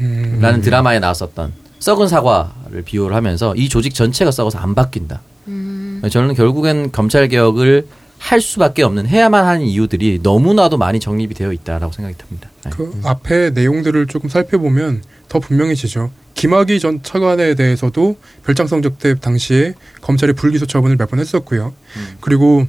음. 드라마에 나왔었던 썩은 사과를 비유를 하면서 이 조직 전체가 썩어서 안 바뀐다. 음. 저는 결국엔 검찰 개혁을 할 수밖에 없는 해야만 하는 이유들이 너무나도 많이 정립이 되어 있다라고 생각이 듭니다. 네. 그 앞에 내용들을 조금 살펴보면 더 분명해지죠. 김학의 전 차관에 대해서도 별장 성적 때 당시에 검찰이 불기소 처분을 몇 번 했었고요. 그리고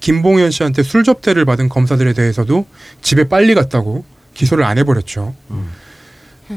김봉현 씨한테 술 접대를 받은 검사들에 대해서도 집에 빨리 갔다고 기소를 안 해버렸죠.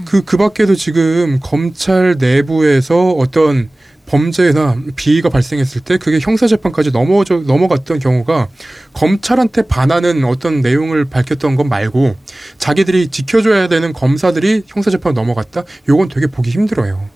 그, 그 밖에도 지금 검찰 내부에서 어떤 범죄나 비위가 발생했을 때 그게 형사재판까지 넘어 넘어갔던 경우가 검찰한테 반하는 어떤 내용을 밝혔던 것 말고 자기들이 지켜줘야 되는 검사들이 형사재판 넘어갔다? 요건 되게 보기 힘들어요.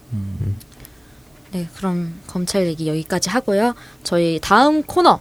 네, 그럼 검찰 얘기 여기까지 하고요. 저희 다음 코너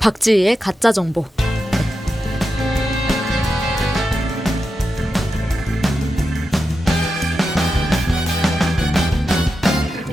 박지희의 가짜 정보.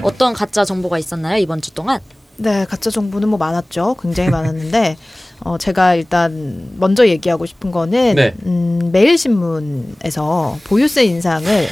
어떤 가짜 정보가 있었나요 이번 주 동안? 네, 가짜 정보는 뭐 많았죠. 굉장히 많았는데, 어, 제가 일단 먼저 얘기하고 싶은 거는, 네. 음, 매일신문에서 보유세 인상을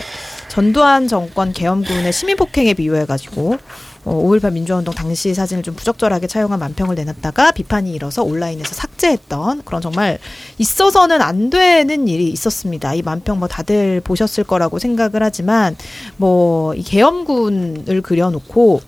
전두환 정권 계엄군의 시민폭행에 비유해가지고, 어, 5.18 민주화운동 당시 사진을 좀 부적절하게 차용한 만평을 내놨다가 비판이 일어서 온라인에서 삭제했던 그런 정말 있어서는 안 되는 일이 있었습니다. 이 만평 뭐 다들 보셨을 거라고 생각을 하지만 뭐 이 계엄군을 그려놓고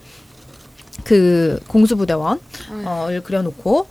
그 공수부대원 어를 그려놓고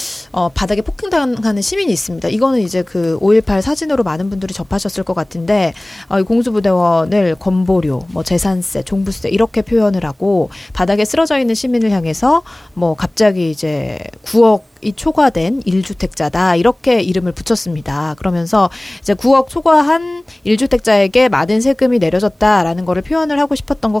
어 바닥에 폭행당하는 시민이 있습니다. 이거는 이제 그 5.18 사진으로 많은 분들이 접하셨을 것 같은데 어, 이 공수부대원을 건보료, 뭐 재산세, 종부세 이렇게 표현을 하고 바닥에 쓰러져 있는 시민을 향해서 뭐 갑자기 이제 9억 이 초과된 1주택자다 이렇게 이름을 붙였습니다. 그러면서 이제 9억 초과한 1주택자에게 많은 세금이 내려졌다라는 거를 표현을 하고 싶었던 것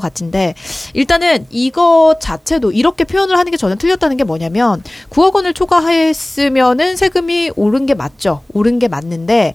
같은데 일단은 이거 자체도 이렇게 표현을 하는 게 저는 틀렸다는 게 뭐냐면 9억 원을 초과했으면은 세금이 오른 게 맞죠. 오른 게 맞는데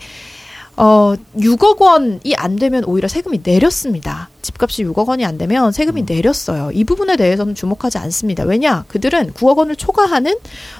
어 6억 원이 안 되면 오히려 세금이 내렸습니다. 집값이 6억 원이 안 되면 세금이 내렸어요. 이 부분에 대해서는 주목하지 않습니다. 왜냐? 그들은 9억 원을 초과하는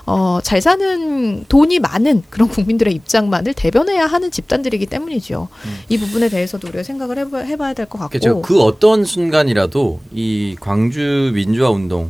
어, 잘 사는 돈이 많은 그런 국민들의 입장만을 대변해야 하는 집단들이기 때문이죠. 이 부분에 대해서도 우리가 생각을 해봐, 해봐야 될 것 같고. 그렇죠. 그 어떤 순간이라도 이 광주 민주화 운동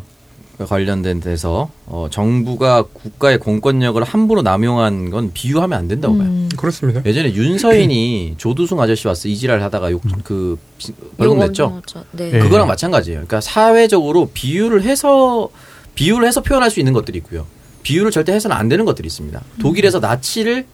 관련된 데서 어, 정부가 국가의 공권력을 함부로 남용한 건 비유하면 안 된다고 봐요. 음, 그렇습니다. 예전에 윤서인이 조두승 아저씨 와서 이지랄 하다가 욕, 그 비- 벌금 냈죠. 네. 네. 그거랑 마찬가지예요. 그러니까 사회적으로 비유를 해서 비유를 해서 표현할 수 있는 것들이 있고요. 비유를 절대 해서는 안 되는 것들이 있습니다. 독일에서 나치를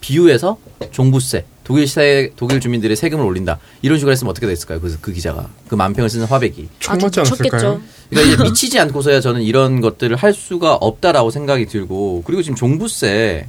비유해서 종부세, 독일 세, 독일 주민들의 세금을 올린다. 이런 식으로 했으면 어떻게 됐을까요? 그래서 그 기자가 그 만 평을 쓰는 화백이. 총 맞지 않았을까요? 그러니까 이제 미치지 않고서야 저는 이런 것들을 할 수가 없다라고 생각이 들고 그리고 지금 종부세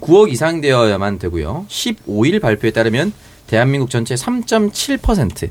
9억 이상 되어야만 되고요. 15일 발표에 따르면 대한민국 전체 3.7%,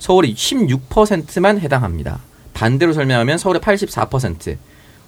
서울이 16%만 해당합니다. 반대로 설명하면 서울의 84%,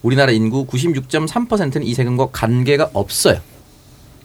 우리나라 인구 96.3%는 이 세금과 관계가 없어요.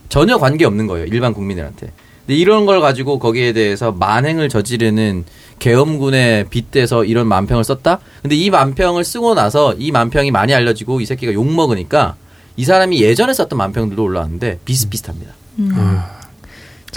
전혀 관계 없는 거예요. 일반 국민들한테. 근데 이런 걸 가지고 거기에 대해서 만행을 저지르는 계엄군에 빗대서 이런 만평을 썼다? 근데 이 만평을 쓰고 나서 이 만평이 많이 알려지고 이 새끼가 욕 먹으니까 이 사람이 예전에 썼던 만평들도 올라왔는데 비슷비슷합니다.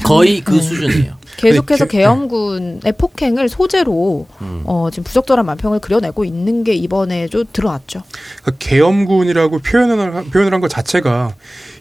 거의 그 네. 수준이에요. 계속해서 그 개- 계엄군의 폭행을 소재로 음. 어, 지금 부적절한 만평을 그려내고 있는 게 이번에 좀 드러났죠. 그 계엄군이라고 표현을 한- 표현을 한 것 자체가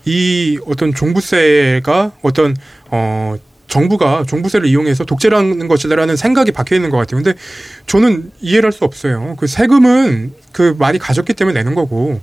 이 어떤 종부세가 어떤 어 정부가 종부세를 이용해서 독재라는 것이다라는 생각이 박혀 있는 것 같아요. 근데 저는 이해를 할 수 없어요. 그 세금은 그 많이 가졌기 때문에 내는 거고.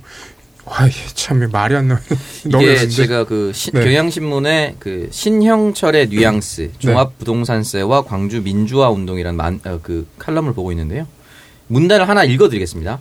와, 이게 참 말이 안 나. 너무 이게. 제가 그 시- 네. 경향신문의 그 신형철의 뉘앙스 종합부동산세와 광주 민주화 운동이라는 만, 어, 그 칼럼을 보고 있는데요. 문단을 하나 읽어드리겠습니다.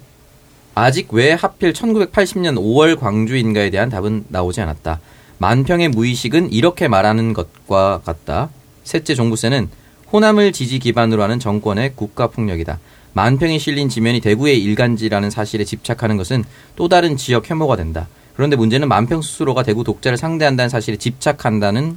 아직 왜 하필 1980년 5월 광주인가에 대한 답은 나오지 않았다. 만평의 무의식은 이렇게 말하는 것과 같다. 셋째 종부세는 호남을 지지 기반으로 하는 정권의 국가 폭력이다. 만평이 실린 지면이 대구의 일간지라는 사실에 집착하는 것은 또 다른 지역 혐오가 된다. 그런데 문제는 만평 스스로가 대구 독자를 상대한다는 사실에 집착한다는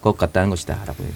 것 같다는 것이다라고 해요.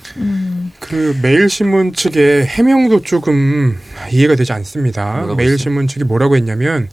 그 매일신문 측의 해명도 조금 이해가 되지 않습니다. 매일신문 측이 뭐라고 했냐면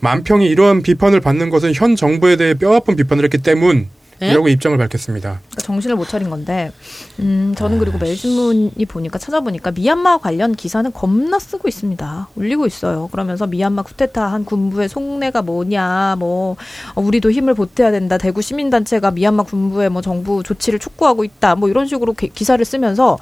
만평이 이러한 비판을 받는 것은 현 정부에 대해 뼈아픈 비판을 했기 때문 이라고 입장을 밝혔습니다. 그러니까 정신을 못 차린 건데, 음, 저는 그리고 매일신문이 보니까 찾아보니까 미얀마 관련 기사는 겁나 쓰고 있습니다. 올리고 있어요. 그러면서 미얀마 쿠데타 한 군부의 속내가 뭐냐, 뭐 어, 우리도 힘을 보태야 된다. 대구 시민단체가 미얀마 군부의 뭐 정부 조치를 촉구하고 있다. 뭐 이런 식으로 기- 기사를 쓰면서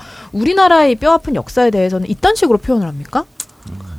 우리나라의 뼈아픈 역사에 대해서는 이딴 식으로 표현을 합니까?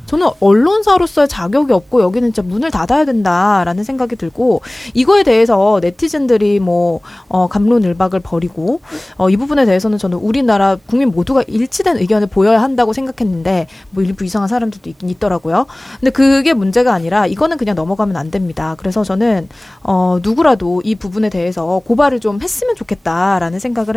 저는 언론사로서의 자격이 없고 여기는 진짜 문을 닫아야 된다라는 생각이 들고 이거에 대해서 네티즌들이 뭐 어, 감론을박을 벌이고 어, 이 부분에 대해서는 저는 우리나라 국민 모두가 일치된 의견을 보여야 한다고 생각했는데 뭐 일부 이상한 사람들도 있긴 있더라고요. 근데 그게 문제가 아니라 이거는 그냥 넘어가면 안 됩니다. 그래서 저는 어, 누구라도 이 부분에 대해서 고발을 좀 했으면 좋겠다라는 생각을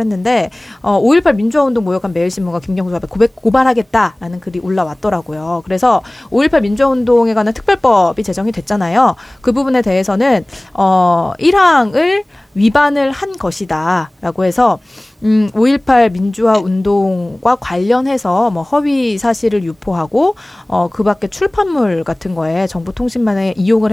했는데 어, 5.18 민주화운동 모욕한 매일신문과 김경수 앞에 고백, 고발하겠다라는 글이 올라왔더라고요. 그래서 5.18 민주화운동에 관한 특별법이 제정이 됐잖아요. 그 부분에 대해서는 어, 1항을 위반을 한 것이다라고 해서 음, 5.18 민주화 운동과 관련해서 뭐 허위 사실을 유포하고 어, 그 밖에 출판물 같은 거에 정보통신망에 이용을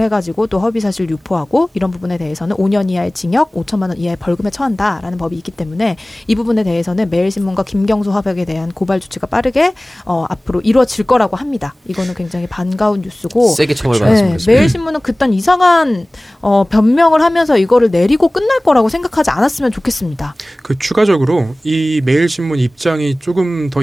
해가지고 또 허위 사실 유포하고 이런 부분에 대해서는 5년 이하의 징역, 5천만 원 이하의 벌금에 처한다라는 법이 있기 때문에 이 부분에 대해서는 매일신문과 김경수 화백에 대한 고발 조치가 빠르게 어, 앞으로 이루어질 거라고 합니다. 이거는 굉장히 반가운 뉴스고 세게 처벌받았으면 네. 매일신문은 그딴 이상한 어, 변명을 하면서 이거를 내리고 끝날 거라고 생각하지 않았으면 좋겠습니다. 그 추가적으로 이 매일신문 입장이 조금 더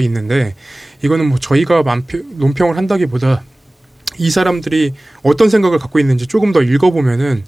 있는데 이거는 뭐 저희가 만평, 논평을 한다기보다 이 사람들이 어떤 생각을 갖고 있는지 조금 더 읽어보면은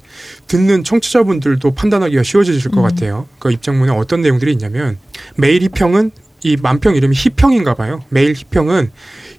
듣는 청취자분들도 판단하기가 쉬워지실 것 같아요. 그 입장문에 어떤 내용들이 있냐면 매일 희평은 이 만평 이름이 희평인가 봐요. 매일 희평은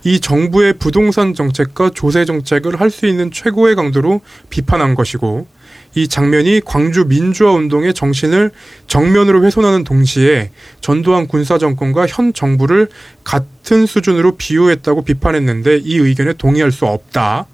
이 정부의 부동산 정책과 조세 정책을 할 수 있는 최고의 강도로 비판한 것이고 이 장면이 광주 민주화 운동의 정신을 정면으로 훼손하는 동시에 전두환 군사 정권과 현 정부를 같은 수준으로 비유했다고 비판했는데 이 의견에 동의할 수 없다.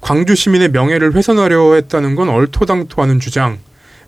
광주 시민의 명예를 훼손하려 했다는 건 얼토당토하는 주장.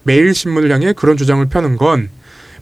매일신문을 향해 그런 주장을 펴는 건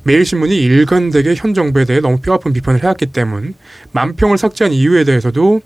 매일신문이 일관되게 현 정부에 대해 너무 뼈아픈 비판을 해왔기 때문 만평을 삭제한 이유에 대해서도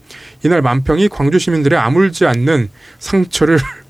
이날 만평이 광주 시민들의 아물지 않는 상처를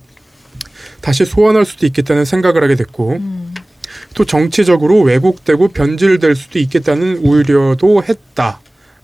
다시 소환할 수도 있겠다는 생각을 하게 됐고 또 정치적으로 왜곡되고 변질될 수도 있겠다는 우려도 했다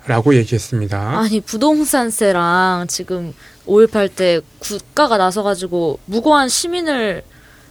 라고 얘기했습니다. 아니 부동산세랑 지금 5.18 때 국가가 나서가지고 무고한 시민을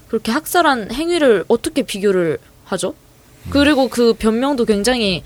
그렇게 학살한 행위를 어떻게 비교를 하죠? 그리고 그 변명도 굉장히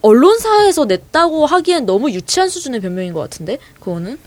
언론사에서 냈다고 하기엔 너무 유치한 수준의 변명인 것 같은데 그거는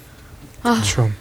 아 그렇죠.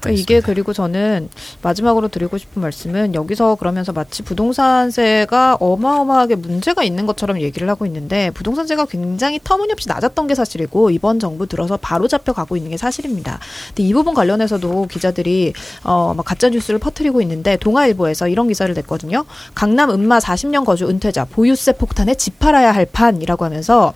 그러니까 이게 그리고 저는 마지막으로 드리고 싶은 말씀은 여기서 그러면서 마치 부동산세가 어마어마하게 문제가 있는 것처럼 얘기를 하고 있는데 부동산세가 굉장히 터무니없이 낮았던 게 사실이고 이번 정부 들어서 바로 잡혀가고 있는 게 사실입니다. 근데 이 부분 관련해서도 기자들이 어 막 가짜 뉴스를 퍼뜨리고 있는데 동아일보에서 이런 기사를 냈거든요. 강남 음마 40년 거주 은퇴자 보유세 폭탄에 집 팔아야 할 판이라고 하면서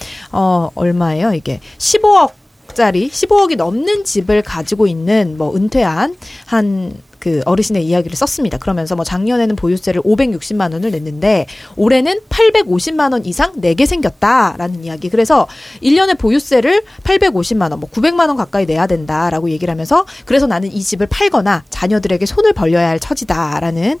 어 얼마예요 이게 15억 짜리 15억이 넘는 집을 가지고 있는 뭐 은퇴한 한 그 어르신의 이야기를 썼습니다. 그러면서 뭐 작년에는 보유세를 560만 원을 냈는데 올해는 850만 원 이상 내게 생겼다라는 이야기. 그래서 1년에 보유세를 850만 원, 뭐 900만 원 가까이 내야 된다라고 얘기를 하면서 그래서 나는 이 집을 팔거나 자녀들에게 손을 벌려야 할 처지다라는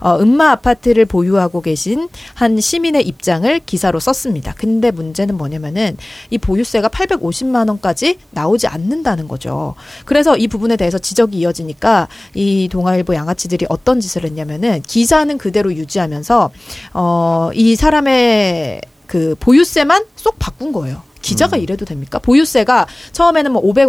어, 음마 아파트를 보유하고 계신 한 시민의 입장을 기사로 썼습니다. 근데 문제는 뭐냐면은 이 보유세가 850만 원까지 나오지 않는다는 거죠. 그래서 이 부분에 대해서 지적이 이어지니까 이 동 아일보 양아치들이 어떤 짓을 했냐면은 기사는 그대로 유지하면서 어, 이 사람의 그 보유세만 쏙 바꾼 거예요. 기자가 이래도 됩니까? 보유세가 처음에는 뭐 500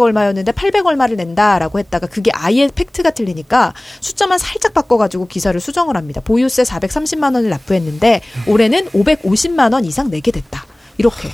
얼마였는데 800 얼마를 낸다라고 했다가 그게 아예 팩트가 틀리니까 숫자만 살짝 바꿔가지고 기사를 수정을 합니다. 보유세 430만 원을 납부했는데 올해는 550만 원 이상 내게 됐다. 이렇게.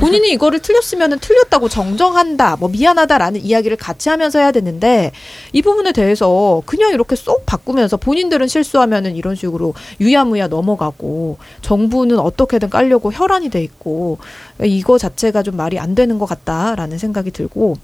본인이 이거를 틀렸으면 틀렸다고 정정한다, 뭐 미안하다라는 이야기를 같이 하면서 해야 되는데 이 부분에 대해서 그냥 이렇게 쏙 바꾸면서 본인들은 실수하면은 이런 식으로 유야무야 넘어가고 정부는 어떻게든 깔려고 혈안이 돼 있고 이거 자체가 좀 말이 안 되는 것 같다라는 생각이 들고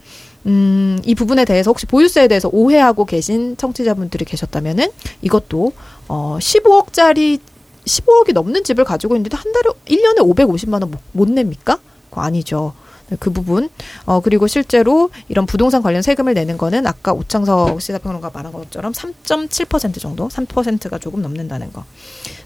음, 이 부분에 대해서 혹시 보유세에 대해서 오해하고 계신 청취자분들이 계셨다면은 이것도 어 15억짜리 15억이 넘는 집을 가지고 있는데 한 달에 1년에 550만 원 못 냅니까? 그거 아니죠. 네, 그 부분 어 그리고 실제로 이런 부동산 관련 세금을 내는 거는 아까 오창석 시사평론가 말한 것처럼 3.7% 정도, 3%가 조금 넘는다는 거.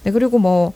네 그리고 뭐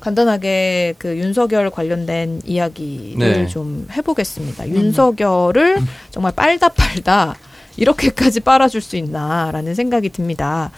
간단하게 그 윤석열 관련된 이야기를 네. 좀 해보겠습니다. 윤석열을 정말 빨다 빨다 이렇게까지 빨아줄 수 있나라는 생각이 듭니다.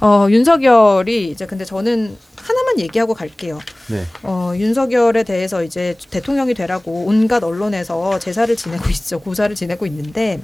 어, 윤석열이 이제 근데 저는 하나만 얘기하고 갈게요. 네. 어, 윤석열에 대해서 이제 대통령이 되라고 온갖 언론에서 제사를 지내고 있죠. 고사를 지내고 있는데,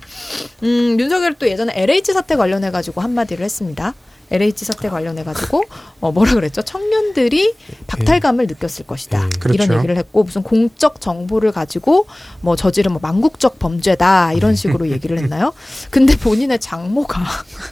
음, 윤석열 또 예전에 LH 사태 관련해가지고 한마디를 했습니다. LH 사태 관련해 가지고, 어, 뭐라 그랬죠? 청년들이 박탈감을 느꼈을 것이다. 그렇죠. 이런 얘기를 했고, 무슨 공적 정보를 가지고 뭐 저지른 뭐 망국적 범죄다. 이런 식으로 얘기를 했나요? 근데 본인의 장모가,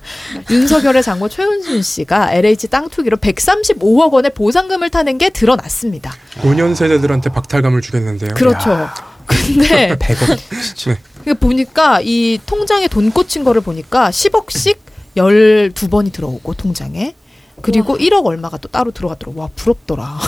윤석열의 장모 최은순 씨가 LH 땅 투기로 135억 원의 보상금을 타는 게 드러났습니다. 5년 세대들한테 박탈감을 주겠는데요. 그렇죠. 근데 100억. 이게 보니까 이 통장에 돈 꽂힌 거를 보니까 10억씩 12번이 들어오고 통장에 그리고 1억 얼마가 또 따로 들어가더라고. 와, 부럽더라.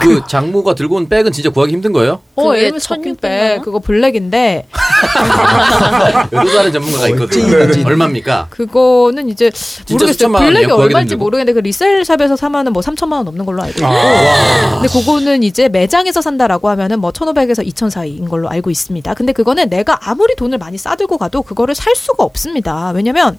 그 장모가 들고 온 백은 진짜 구하기 힘든 거예요? 어, 그게 에르메스 1600 버킨백 그거 블랙인데 다른 전문가가 있거든요. 네, 네. 얼마입니까? 그거는 이제 모르겠어요. 블랙이 얼마인지. 모르겠는데 그 resell shop에서 사면은 뭐 3천만 원 넘는 걸로 알고 있고. 아. 근데 그거는 이제 매장에서 산다라고 하면은 뭐 1,500에서 2,000 사이인 걸로 알고 있습니다. 근데 그거는 내가 아무리 돈을 많이 싸들고 가도 그거를 살 수가 없습니다. 왜냐면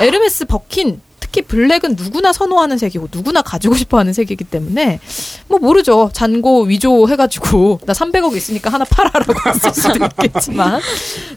에르메스 버킨 특히 블랙은 누구나 선호하는 색이고 누구나 가지고 싶어하는 색이기 때문에 뭐 모르죠 잔고 위조 해가지고 나 300억 있으니까 하나 팔아라고 했을 수도 있겠지만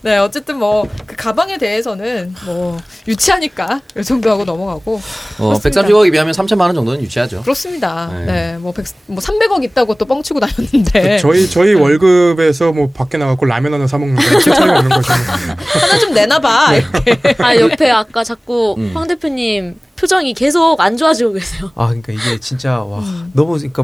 네 어쨌든 뭐 그 가방에 대해서는 뭐 유치하니까 이 정도 하고 넘어가고 어, 그렇습니다. 130억에 비하면 3천만 원 정도는 유치하죠. 그렇습니다. 네. 네, 뭐, 100, 뭐 300억 있다고 또 뻥치고 다녔는데 저희 저희 월급에서 뭐 밖에 나가고 라면 하나 사 먹는 거 차이 없는 거죠. 하나 좀 내놔봐 이렇게. 아 옆에 아까 자꾸 음. 황 대표님 표정이 계속 안 좋아지고 계세요. 아, 그러니까 이게 진짜 와 음. 너무 그러니까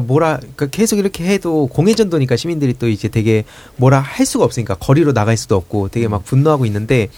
뭐라 그러니까 계속 이렇게 해도 공회전도니까 시민들이 또 이제 되게 뭐라 할 수가 없으니까 거리로 나갈 수도 없고 되게 막 분노하고 있는데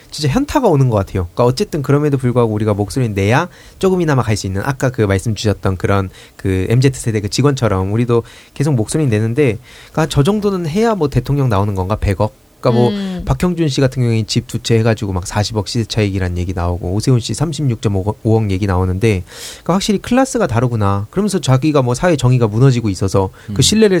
진짜 현타가 오는 것 같아요. 그러니까 어쨌든 그럼에도 불구하고 우리가 목소리를 내야 조금이나마 갈 수 있는 아까 그 말씀 주셨던 그런 그 MZ 세대 그 직원처럼 우리도 계속 목소리 내는데 그러니까 저 정도는 해야 뭐 대통령 나오는 건가 100억. 그러니까 뭐 음. 박형준 씨 같은 경우에 집 두 채 해가지고 막 40억 시세 차익이란 얘기 나오고 오세훈 씨 36.5억 얘기 나오는데 그러니까 확실히 클래스가 다르구나. 그러면서 자기가 뭐 사회 정의가 무너지고 있어서 음. 그 신뢰를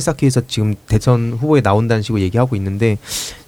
쌓기 위해서 지금 대선 후보에 나온다는 식으로 얘기하고 있는데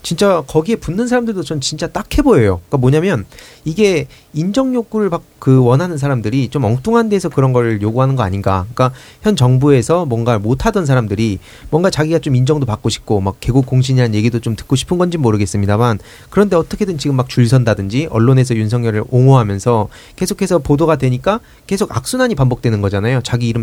진짜 거기에 붙는 사람들도 전 진짜 딱해 보여요. 그러니까 뭐냐면 이게 인정 욕구를 막그 원하는 사람들이 좀 엉뚱한 데서 그런 걸 요구하는 거 아닌가. 그러니까 현 정부에서 뭔가 못 하던 사람들이 뭔가 자기가 좀 인정도 받고 싶고 막 개국 공신이라는 얘기도 좀 듣고 싶은 건지 모르겠습니다만 그런데 어떻게든 지금 막 줄 선다든지 언론에서 윤석열을 옹호하면서 계속해서 보도가 되니까 계속 악순환이 반복되는 거잖아요. 자기 이름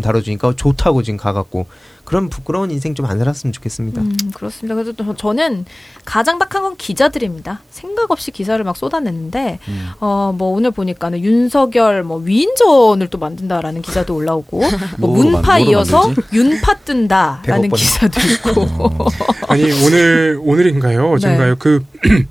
다뤄주니까 좋다고 지금 가갖고 그런 부끄러운 인생 좀 안 살았으면 좋겠습니다. 음, 그렇습니다. 그래서 또 저는 가장 딱한 건 기자들입니다. 생각 없이 기사를 막 쏟아냈는데, 어, 뭐 오늘 보니까는 윤석열 뭐 위인전을 또 만든다라는 기사도 올라오고, 뭐 뭐로 문파 만- 이어서? 윤파 뜬다라는 100억 번. 기사도 있고. 아니 오늘 오늘인가요? 어젠가요? 네. 그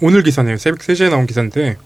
오늘 기사네요. 새벽 3시에 나온 기사인데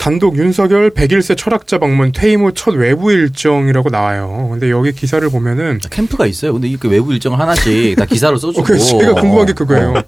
단독 윤석열 101세 철학자 방문 퇴임 후 첫 외부 일정이라고 나와요. 근데 여기 기사를 보면은 캠프가 있어요. 근데 이렇게 외부 일정을 하나씩 다 기사로 써주고. 어, 제가 궁금한 게 그거예요.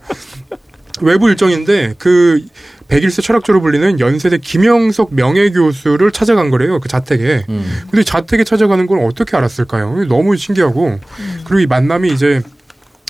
외부 일정인데 그 101세 철학자로 불리는 연세대 김영석 명예교수를 찾아간 거래요. 그 자택에. 음. 근데 자택에 찾아가는 걸 어떻게 알았을까요? 너무 신기하고 그리고 이 만남이 이제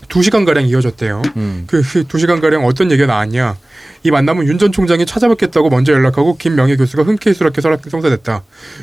두 시간 가량 이어졌대요. 음. 그두 시간 가량 어떤 얘기가 나왔냐? 이 만남은 윤 전 총장이 찾아뵙겠다고 먼저 연락하고 김 명예 교수가 흔쾌히 수락해 성사됐다.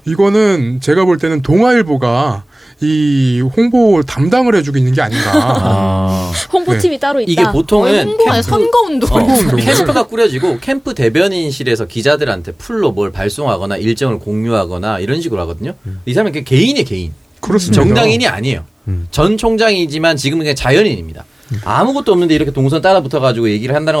이거는 제가 볼 때는 동아일보가 이 홍보 담당을 해주고 있는 게 아닌가. 아. 홍보팀이 따로 있다. 이게 보통은 홍보 아니야, 선거운동. 어, 선거운동. 캠프가 꾸려지고 캠프 대변인실에서 기자들한테 풀로 뭘 발송하거나 일정을 공유하거나 이런 식으로 하거든요. 이 사람은 개인의 개인. 그렇습니다. 정당인이 아니에요. 음. 전 총장이지만 지금은 그냥 자연인입니다. 아무것도 없는데 이렇게 동선 따라 붙어가지고 얘기를 한다는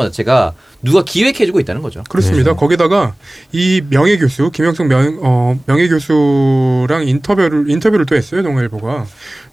것 자체가 누가 기획해주고 있다는 거죠. 그렇습니다. 네. 거기다가 이 명예 교수 김영석 명, 어, 명예 교수랑 인터뷰를 인터뷰를 또 했어요 동아일보가.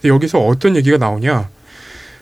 여기서 어떤 얘기가 나오냐?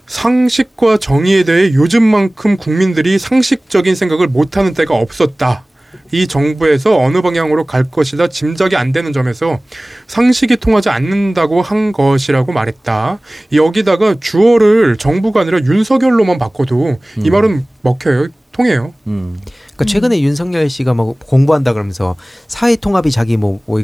상식과 정의에 대해 요즘만큼 국민들이 상식적인 생각을 못하는 때가 없었다. 이 정부에서 어느 방향으로 갈 것이다 짐작이 안 되는 점에서 상식이 통하지 않는다고 한 것이라고 말했다. 여기다가 주어를 정부가 아니라 윤석열로만 바꿔도 이 음. 말은 먹혀요. 통해요. 음. 그러니까 최근에 윤석열 씨가 뭐 공부한다 그러면서 사회 통합이 자기 뭐, 뭐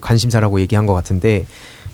관심사라고 얘기한 것 같은데,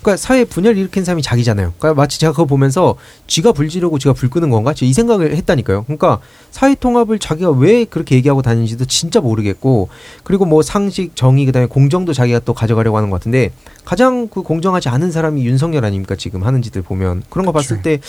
그러니까 사회 분열 일으킨 사람이 자기잖아요. 그러니까 마치 제가 그거 보면서 쥐가 불 지르고 쥐가 불 끄는 건가? 저이 생각을 했다니까요. 그러니까 사회 통합을 자기가 왜 그렇게 얘기하고 다니는지도 진짜 모르겠고, 그리고 뭐 상식, 정의, 그다음에 공정도 자기가 또 가져가려고 하는 것 같은데 가장 그 공정하지 않은 사람이 윤석열 아닙니까 지금 하는 짓들 보면 그런 거 봤을 때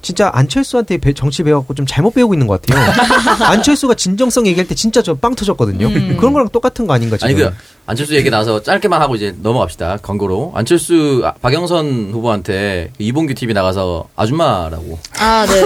진짜 안철수한테 배- 정치 배워갖고 좀 잘못 배우고 있는 것 같아요. 안철수가 진정성 얘기할 때 진짜 저 빵 터졌거든요. 음. 그런 거랑 똑같은 거 아닌가 지금? 아니 그 안철수 얘기 나서 짧게만 하고 이제 넘어갑시다. 광고로 안철수 아, 박영선 후보한테 이봉규 TV 나가서 아줌마라고 아, 네.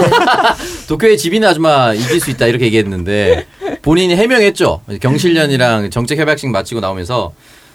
도쿄에 집 있는 아줌마 이길 수 있다 이렇게 얘기했는데 본인이 해명했죠. 경실련이랑 정책 협약식 마치고 나오면서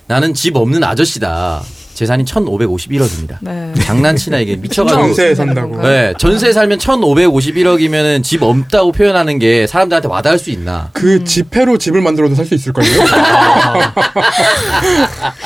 나는 집 없는 아저씨다. 재산이 1,551억입니다. 네. 장난치나 이게 미쳐가지고. 전세에 산다고. 네, 전세 살면 1,551억이면은 집 없다고 표현하는 게 사람들한테 와닿을 수 있나? 그 지폐로 집을 만들어도 살 수 있을걸요?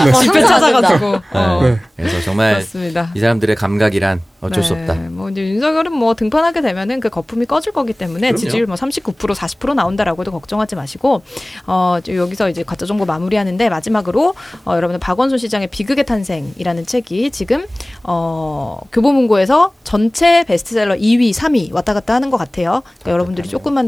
네. 집에 찾아가지고. 어. 네. 그래서 정말 그렇습니다. 이 사람들의 감각이란 어쩔 수 네, 없다. 뭐 이제 윤석열은 뭐 등판하게 되면은 그 거품이 꺼질 거기 때문에 그럼요. 지지율 뭐 39% 40% 나온다라고도 걱정하지 마시고 어 여기서 이제 가짜 정보 마무리하는데 마지막으로 어 여러분들 박원순 시장의 비극의 탄생이라는 책이 지금 어 교보문고에서 전체 베스트셀러 2위, 3위 왔다 갔다 하는 것 같아요. 그러니까 여러분들이 조금만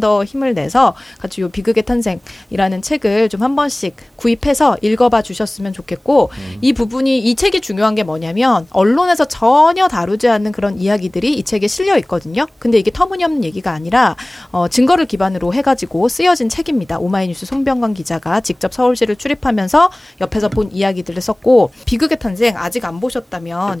더 힘을 내서 같이 요 비극의 탄생이라는 책을 좀 한 번씩 구입해서 읽어봐 주셨으면 좋겠고 이 부분이 이 책이 중요한 게 뭐냐면 언론에서 전혀 다루지 않는 그런 이야기들이 이 책에 실려 있거든요. 근데 이게 터무니없는 얘기가 아니라 어, 증거를 기반으로 해가지고 쓰여진 책입니다. 오마이뉴스 손병관 기자가 직접 서울시를 출입하면서 옆에서 본 이야기들을 썼고 비극의 탄생 아직 안 보셨다면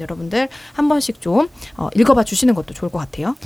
여러분들 한 번씩 좀 어, 읽어봐 주시는 것도 좋을 것 같아요.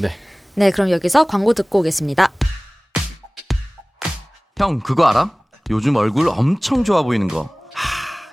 네, 그럼 여기서 광고 듣고 오겠습니다. 형 그거 알아? 요즘 얼굴 엄청 좋아 보이는 거.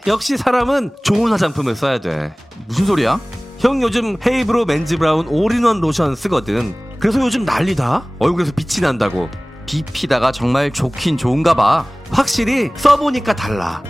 역시 사람은 좋은 화장품을 써야 돼. 무슨 소리야? 형 요즘 헤이브로 맨즈 브라운 올인원 로션 쓰거든. 그래서 요즘 난리다. 얼굴에서 빛이 난다고. 비피다가 정말 좋긴 좋은가 봐. 확실히 써보니까 달라.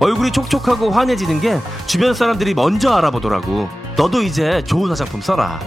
얼굴이 촉촉하고 환해지는 게 주변 사람들이 먼저 알아보더라고. 너도 이제 좋은 화장품 써라.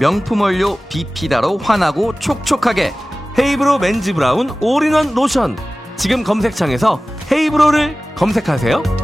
명품 원료 비피다로 환하고 촉촉하게. 헤이브로 맨즈 브라운 올인원 로션. 지금 검색창에서 헤이브로를 검색하세요.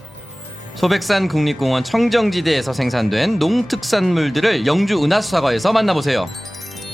소백산 국립공원 청정지대에서 생산된 농특산물들을 영주 은하수 사과에서 만나보세요.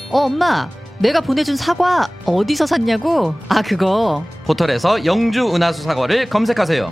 어, 엄마. 내가 보내준 사과 어디서 샀냐고? 아, 그거. 포털에서 영주 은하수 사과를 검색하세요.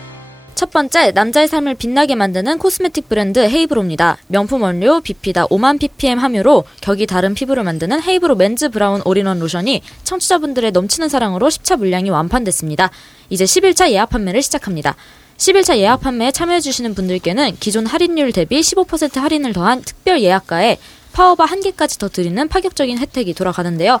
첫 번째, 남자의 삶을 빛나게 만드는 cosmetic 브랜드 헤이브로입니다. 명품 원료 비피다 5만 ppm 함유로 격이 다른 피부를 만드는 헤이브로 맨즈 브라운 올인원 로션이 청취자분들의 넘치는 사랑으로 10차 물량이 완판됐습니다. 이제 11차 예약 판매를 시작합니다. 11차 예약 판매에 참여해주시는 분들께는 기존 할인율 대비 15% 할인을 더한 특별 예약가에 파워바 한 개까지 더 드리는 파격적인 혜택이 돌아가는데요.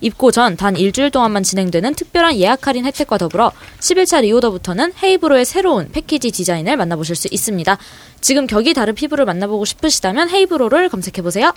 입고 전 단 일주일 동안만 진행되는 특별한 예약 할인 혜택과 더불어 11차 리오더부터는 헤이브로의 새로운 패키지 디자인을 만나보실 수 있습니다. 지금 격이 다른 피부를 만나보고 싶으시다면 헤이브로를 검색해보세요.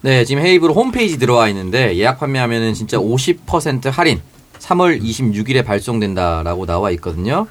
네, 지금 헤이브로 홈페이지 들어와 있는데 예약 판매하면은 진짜 50% 할인 3월 26일에 발송된다라고 나와 있거든요.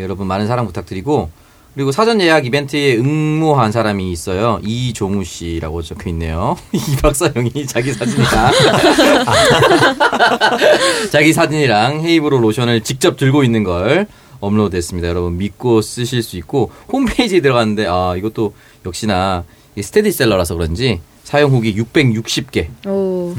여러분 많은 사랑 부탁드리고 그리고 사전 예약 이벤트에 응모한 사람이 있어요. 이종우 씨라고 적혀 있네요. 이 박사형이 자기 사진이랑 자기 사진이랑 헤이브로 로션을 직접 들고 있는 걸 업로드했습니다. 여러분 믿고 쓰실 수 있고 홈페이지에 들어갔는데 아 이것도 역시나 이 스테디셀러라서 그런지 사용 후기 660개 오.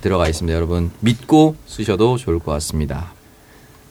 들어가 있습니다. 여러분 믿고 쓰셔도 좋을 것 같습니다.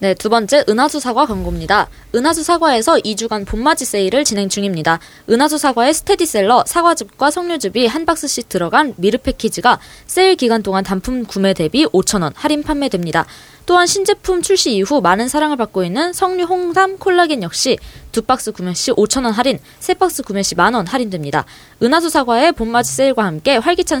네, 두 번째 은하수 사과 광고입니다. 은하수 사과에서 2주간 봄맞이 세일을 진행 중입니다. 은하수 사과의 스테디셀러 사과즙과 석류즙이 한 박스씩 들어간 미르 패키지가 세일 기간 동안 단품 구매 대비 5,000원 할인 판매됩니다. 또한 신제품 출시 이후 많은 사랑을 받고 있는 석류 홍삼 콜라겐 역시 두 박스 구매 시 5,000원 할인, 세 박스 구매 시 만원 할인됩니다. 은하수 사과의 봄맞이 세일과 함께 활기찬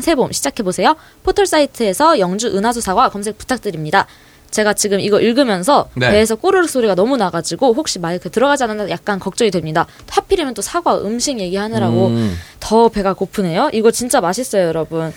새봄 시작해보세요. 포털 사이트에서 영주 은하수 사과 검색 부탁드립니다. 제가 지금 이거 읽으면서 네. 배에서 꼬르륵 소리가 너무 나가지고 혹시 마이크 들어가지 않았나 약간 걱정이 됩니다. 하필이면 또 사과 음식 얘기하느라고 음. 더 배가 고프네요. 이거 진짜 맛있어요, 여러분.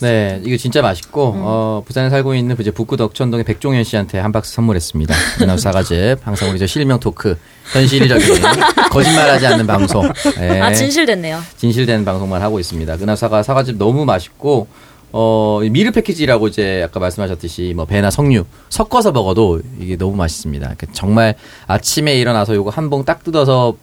네, 이거 진짜 맛있고 음. 어, 부산에 살고 있는 이제 북구 덕천동의 백종현 씨한테 한 박스 선물했습니다. 은하수 사과즙 항상 우리 저 실명 토크 현실적인 거짓말하지 않는 방송. 네. 아 진실됐네요. 진실된 방송만 하고 있습니다. 은하수 사과 사과즙 너무 맛있고 어, 이 미르 패키지라고 이제 아까 말씀하셨듯이 뭐 배나 석류 섞어서 먹어도 이게 너무 맛있습니다. 그러니까 정말 아침에 일어나서 요거 한 봉 딱 뜯어서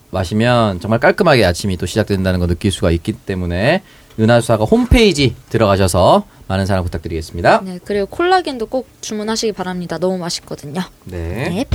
마시면 정말 깔끔하게 아침이 또 시작된다는 거 느낄 수가 있기 때문에 은하수사가 홈페이지 들어가셔서 많은 사랑 부탁드리겠습니다. 네, 그리고 콜라겐도 꼭 주문하시기 바랍니다. 너무 맛있거든요. 네.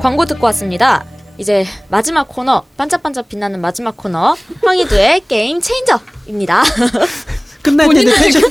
광고 듣고 왔습니다. 이제 마지막 코너, 반짝반짝 빛나는 마지막 코너, 황희두의 game changer입니다. 끝날 때는 텐션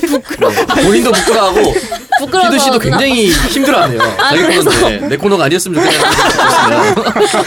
본인도 부끄러워하고 부끄러워서 희두 씨도 굉장히 힘들어하네요. 아, 자기 그래서? 코너인데 내 코너가 아니었으면.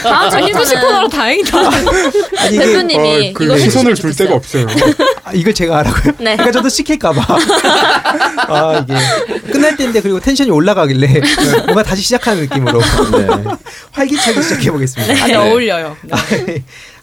다음 주 희두 씨 코너로 다행이다. 아니, 이게, 대표님이 어, 그 이거 시선을 둘 데가 없어요. 아, 이걸 제가 하라고요? 네. 그러니까 저도 시킬까봐. 아, 이게. 끝날 때인데, 그리고 tension이 올라가길래, 뭔가 다시 시작하는 느낌으로. 활기차게 시작해 보겠습니다. 아니 어울려요.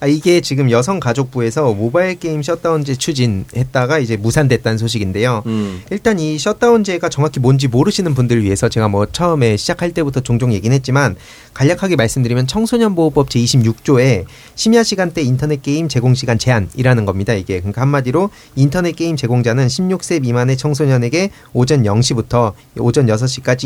아, 이게 지금 여성가족부에서 모바일 게임 셧다운제 추진했다가 이제 무산됐다는 소식인데요. 음. 일단 이 셧다운제가 정확히 뭔지 모르시는 분들을 위해서 제가 뭐 처음에 시작할 때부터 종종 얘기는 했지만 간략하게 말씀드리면 청소년보호법 제26조에 심야 시간대 인터넷 게임 제공 시간 제한이라는 겁니다. 이게 그러니까 한마디로 인터넷 게임 제공자는 16세 미만의 청소년에게 오전 0시부터 오전 6시까지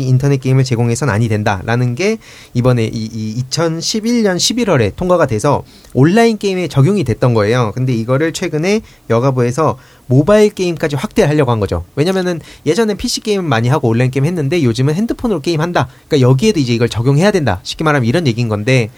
인터넷 게임을 제공해서는 아니 된다라는 게 이번에 이, 이 2011년 11월에 통과가 돼서 온라인 게임에 적용이 됐던 거예요. 근데 이거를 최근에 여가부에서 모바일 게임까지 확대하려고 한 거죠. 왜냐면은 예전엔 PC 게임 많이 하고 온라인 게임 했는데 요즘은 핸드폰으로 게임 한다. 그러니까 여기에도 이제 이걸 적용해야 된다. 쉽게 말하면 이런 얘기인 건데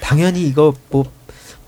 당연히 이거 뭐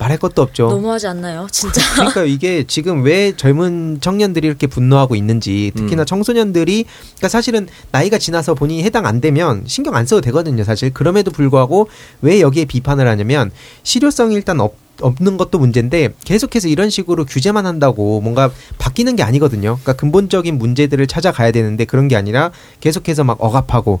말할 것도 없죠. 너무하지 않나요? 진짜. 그러니까 이게 지금 왜 젊은 청년들이 이렇게 분노하고 있는지 특히나 청소년들이 그러니까 사실은 나이가 지나서 본인이 해당 안 되면 신경 안 써도 되거든요 사실 그럼에도 불구하고 왜 여기에 비판을 하냐면 실효성이 일단 없, 없는 것도 문제인데 계속해서 이런 식으로 규제만 한다고 뭔가 바뀌는 게 아니거든요. 그러니까 근본적인 문제들을 찾아가야 되는데 그런 게 아니라 계속해서 막 억압하고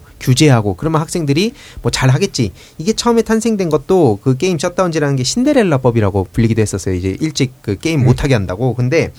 규제하고 그러면 학생들이 뭐 잘 하겠지. 이게 처음에 탄생된 것도 그 게임 셧다운제라는 게 신데렐라법이라고 불리기도 했었어요. 이제 일찍 그 게임 못 하게 한다고. 근데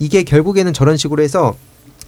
이게 결국에는 저런 식으로 해서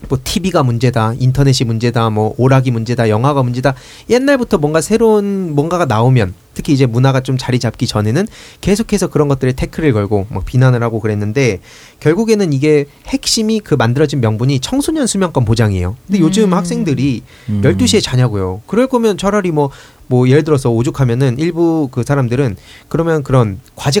뭐 TV가 문제다, 인터넷이 문제다, 뭐 오락이 문제다, 영화가 문제다. 옛날부터 뭔가 새로운 뭔가가 나오면 특히 이제 문화가 좀 자리 잡기 전에는 계속해서 그런 것들에 태클을 걸고 막 비난을 하고 그랬는데 결국에는 이게 핵심이 그 만들어진 명분이 청소년 수면권 보장이에요. 근데 요즘 학생들이 음. 12시에 자냐고요. 그럴 거면 차라리 뭐, 뭐 예를 들어서 오죽하면은 일부 그 사람들은 그러면 그런 과제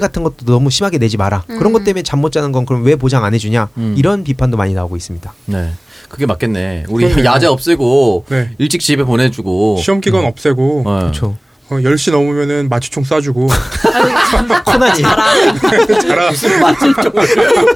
같은 것도 너무 심하게 내지 마라. 그런 것 때문에 잠 못 자는 건 그럼 왜 보장 안 해주냐. 음. 이런 비판도 많이 나오고 있습니다. 네. 그게 맞겠네. 우리 그러네요. 야제 없애고 네. 일찍 집에 보내주고 시험 기간 없애고 어. 그렇죠. 어, 10시 넘으면은 마취총 쏴주고 코난이 자라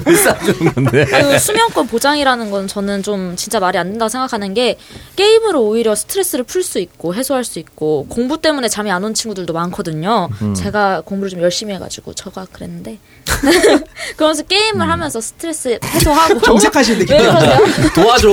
왜 싸주는 건데? 그 수면권 보장이라는 건 저는 좀 진짜 말이 안 된다고 생각하는 게 게임으로 오히려 스트레스를 풀 수 있고 해소할 수 있고 공부 때문에 잠이 안 온 친구들도 많거든요. 음. 제가 공부를 좀 열심히 해가지고 저가 그랬는데 그러면서 게임을 하면서 스트레스 해소하고 정색하시는데 왜 그러세요? 도와줘.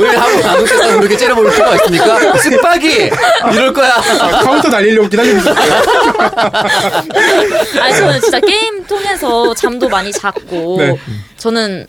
왜 한국 안 웃겠다고 그렇게 째려볼 필요가 있습니까? 쓱박이 이럴 거야. 아, 카운터 날리려고 기다리고 있었어요. 아니 저는 진짜 게임 통해서 잠도 많이 잤고 네. 저는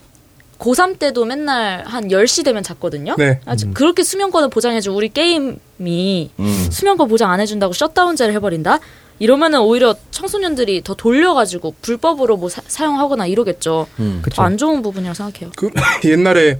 고3 때도 맨날 한 10시 되면 잤거든요. 네. 아주 그렇게 수면권을 보장해줘 우리 게임이 음. 수면권 보장 안 해준다고 셧다운제를 해버린다? 이러면은 오히려 청소년들이 더 돌려가지고 불법으로 뭐 사, 용하거나 이러겠죠. 음. 더 안 좋은 부분이라고 생각해요. 그 옛날에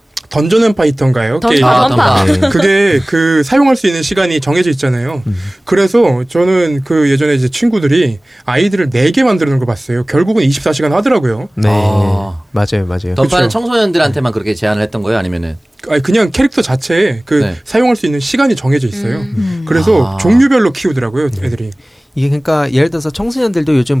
던전 앤 파이터인가요? 던전 게임. 아, 던파. 던파. 그게 그 사용할 수 있는 시간이 정해져 있잖아요. 그래서 저는 그 예전에 이제 친구들이 아이디를 4개 만드는 걸 봤어요. 결국은 24시간 하더라고요. 네. 아. 맞아요, 맞아요. 던파는 그쵸. 청소년들한테만 그렇게 제한을 했던 거예요? 아니면은? 아니 그냥 캐릭터 자체에 그 네. 사용할 수 있는 시간이 정해져 있어요. 음. 그래서 아. 종류별로 키우더라고요, 애들이. 이게 그러니까 예를 들어서 청소년들도 요즘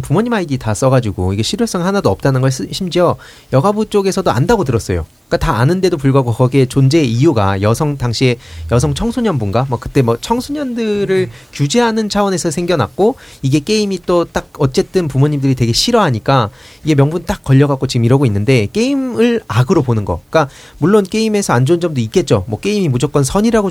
부모님 아이디 다 써가지고 이게 실효성 하나도 없다는 걸 쓰- 심지어 여가부 쪽에서도 안다고 들었어요. 그러니까 다 아는데도 불구하고 거기에 존재의 이유가 여성 당시에 여성 청소년부인가 뭐 그때 뭐 청소년들을 규제하는 차원에서 생겨났고 이게 게임이 또 딱 어쨌든 부모님들이 되게 싫어하니까 이게 명분 딱 걸려갖고 지금 이러고 있는데 게임을 악으로 보는 거. 그러니까 물론 게임에서 안 좋은 점도 있겠죠. 뭐 게임이 무조건 선이라고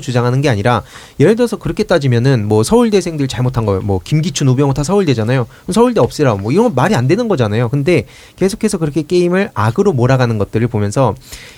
주장하는 게 아니라 예를 들어서 그렇게 따지면은 뭐 서울대생들 잘못한 거예요. 뭐 김기 춘, 우병우 다 서울대잖아요. 서울대 없애라. 뭐 이런 건 말이 안 되는 거잖아요. 근데 계속해서 그렇게 게임을 악으로 몰아가는 것들을 보면서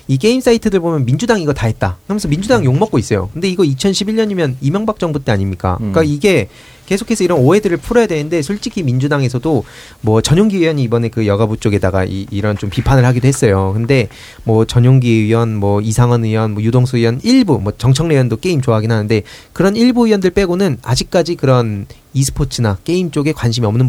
이 게임 사이트들 보면 민주당 이거 다 했다. 하면서 민주당 욕 먹고 있어요. 근데 이거 2011년이면 이명박 정부 때 아닙니까? 그러니까 이게 계속해서 이런 오해들을 풀어야 되는데 솔직히 민주당에서도 뭐 전용기 의원이 이번에 그 여가부 쪽에다가 이, 이런 좀 비판을 하기도 했어요. 근데 뭐 전용기 의원, 뭐 이상원 의원, 뭐 유동수 의원 일부, 뭐 정청래 의원도 게임 좋아하긴 하는데 그런 일부 의원들 빼고는 아직까지 그런 e스포츠나 게임 쪽에 관심이 없는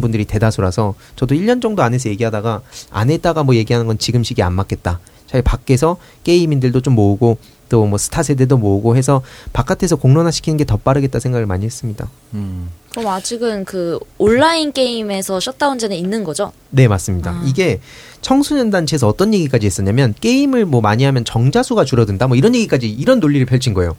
분들이 대다수라서 저도 1년 정도 안에서 얘기하다가 안 했다가 뭐 얘기하는 건 지금 시기에 안 맞겠다. 차라리 밖에서 게이민들도 좀 모으고 또 뭐 스타 세대도 모으고 해서 바깥에서 공론화 시키는 게 더 빠르겠다 생각을 많이 했습니다. 음. 그럼 아직은 그 온라인 게임에서 셧다운제는 있는 거죠? 네, 맞습니다. 이게 청소년 단체에서 어떤 얘기까지 했었냐면 게임을 뭐 많이 하면 정자수가 줄어든다. 뭐 이런 얘기까지 이런 논리를 펼친 거예요.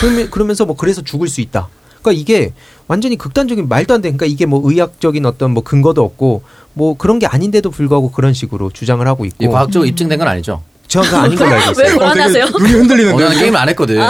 그러면 그러면서 뭐 그래서 죽을 수 있다. 그러니까 이게 완전히 극단적인 말도 안 돼. 그러니까 이게 뭐 의학적인 어떤 뭐 근거도 없고 뭐 그런 게 아닌데도 불구하고 그런 식으로 주장을 하고 있고. 이 과학적으로 입증된 건 아니죠? 저가 아닌 걸로 알고 있어요. 왜 불안하세요? 눈이 흔들리는데. 어, 나는 게임을 안 했거든.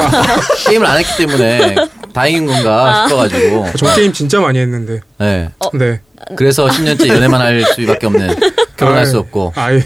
게임을 안 했기 때문에 다행인 건가 싶어가지고. 저 게임 진짜 많이 했는데. 네. 네. 그래서 10년째 연애만 할 수밖에 없는 결혼할 수 없고. 아이,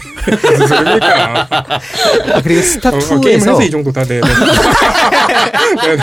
무슨 소리입니까? 아, 그리고 스타 어, 어, 2에서 게임을 해서 이 정도 다. 네. 네.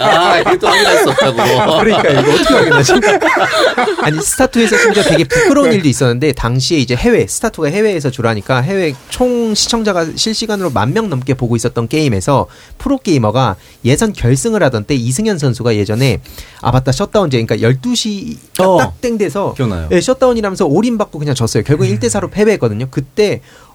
아, 이게 또 확인할 수 없다고. 그러니까 이거 어떻게 확인하지? 아니 스타투에서 심지어 되게 부끄러운 일도 있었는데 당시에 이제 해외 스타투가 해외에서 주로 하니까 해외 총 시청자가 실시간으로 만 명 넘게 보고 있었던 게임에서 프로 게이머가 예선 결승을 하던 때 이승현 선수가 예전에 아 맞다 셧다운제 그러니까 12시 어. 딱 땡돼서 기억나요. 예, 셧다운이라면서 올인 받고 그냥 졌어요. 결국 1대 4로 패배했거든요. 그때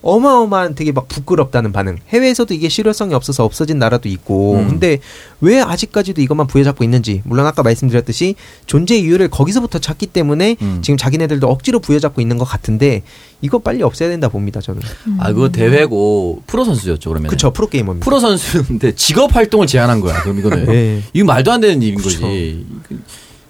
어마어마한 되게 막 부끄럽다는 반응. 해외에서도 이게 실효성이 없어서 없어진 나라도 있고. 음. 근데 왜 아직까지도 이것만 부여잡고 있는지. 물론 아까 말씀드렸듯이 존재 이유를 거기서부터 찾기 때문에 음. 지금 자기네들도 억지로 부여잡고 있는 것 같은데 이거 빨리 없애야 된다 봅니다, 저는. 아, 그거 대회고 프로 선수였죠, 그러면. 그쵸, 프로 게이머입니다. 프로 선수인데 직업 활동을 제한한 거야, 그럼 이거는. 네. 이거 말도 안 되는 일인 거지.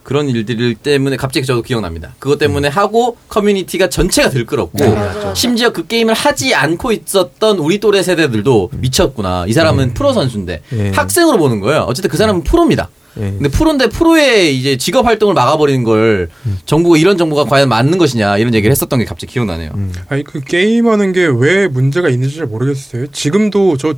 그- 그런 일들 때문에 갑자기 저도 기억납니다. 그것 때문에 음. 하고 커뮤니티가 전체가 들끓었고 네. 심지어 그 게임을 하지 않고 있었던 우리 또래 세대들도 미쳤구나. 이 사람은 프로 선수인데 네. 학생으로 보는 거예요. 어쨌든 그 사람은 프로입니다. 네. 근데 프로인데 프로의 이제 직업 활동을 막아버리는 걸 정부가 이런 정부가 과연 맞는 것이냐 이런 얘기를 했었던 게 갑자기 기억나네요. 아니 그 게임하는 게 왜 문제가 있는지 잘 모르겠어요. 지금도 저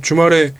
주말에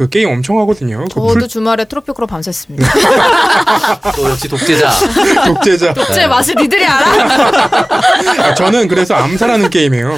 그 게임 엄청 하거든요. 그 저도 풀- 주말에 트로피코로 밤샜습니다. 또 역시 독재자. 독재자. 독재 맛을 니들이 알아? 아, 저는 그래서 암살하는 게임이에요.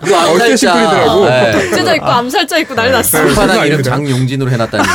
그거 암살자. 어때 시끌이더라고. 네. 독재자 있고 암살자 있고 난리 났어. 네, 불판한 그건 이름. 장용진으로 해놨다는.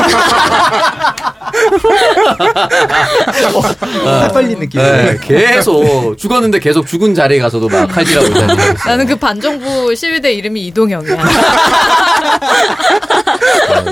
헷갈린 느낌. 네, 계속 죽었는데 계속 죽은 자리에 가서도 막 칼질하고 있다는. 나는 그 반정부 시위대 이름이 이동영이야.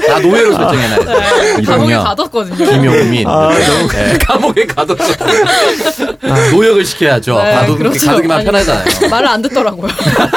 다 노예로 설정해놔야 돼. 감옥에 가뒀거든요. 김용민. 아, 너무 감옥에 가뒀어. 노역을 시켜야죠. 네, 가두, 그렇죠. 가두기만 아니, 편하잖아요. 말을 안 듣더라고요.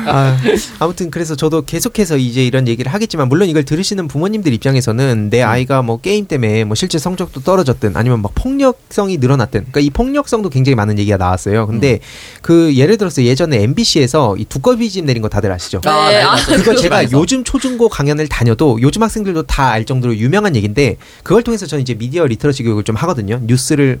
아, 아무튼 그래서 저도 계속해서 이제 이런 얘기를 하겠지만 물론 이걸 들으시는 부모님들 입장에서는 내 아이가 뭐 게임 때문에 뭐 실제 성적도 떨어졌든 아니면 막 폭력성이 늘어났든 그러니까 이 폭력성도 굉장히 많은 얘기가 나왔어요. 근데 그 예를 들어서 예전에 MBC에서 이 두꺼비 집 내린 거 다들 아시죠? 아, 네, 아, 그거 제가 요즘 초중고 강연을 다녀도 요즘 학생들도 다 알 정도로 유명한 얘기인데 그걸 통해서 저는 이제 media literacy 교육을 좀 하거든요. 뉴스를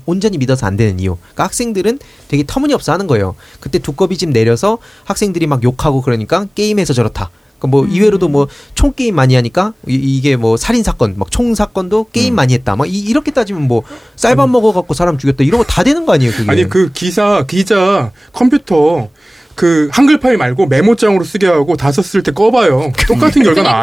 온전히 믿어서 안 되는 이유. 그러니까 학생들은 되게 터무니없어 하는 거예요. 그때 두꺼비 집 내려서 학생들이 막 욕하고 그러니까 게임에서 저렇다. 그러니까 뭐 이외로도 뭐 총 게임 많이 하니까 이게, 뭐 살인 사건, 막 총 사건도 게임 많이 했다. 막 이렇게 따지면 뭐 쌀밥 먹어 갖고 사람 죽였다 이런 거 다 되는 거 아니에요? 그게. 아니 그 기사 기자 컴퓨터 그 한글 파일 말고 메모장으로 쓰게 하고 다 썼을 때 꺼봐요. 똑같은 결과 그러니까.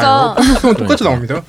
나와요. 폭력성은 똑같이 나옵니다.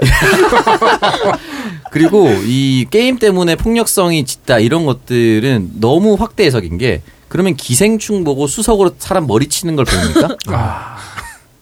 그리고 이 게임 때문에 폭력성이 짙다 이런 것들은 너무 확대 해석인 게 그러면 기생충 보고 수석으로 사람 머리 치는 걸 보입니까?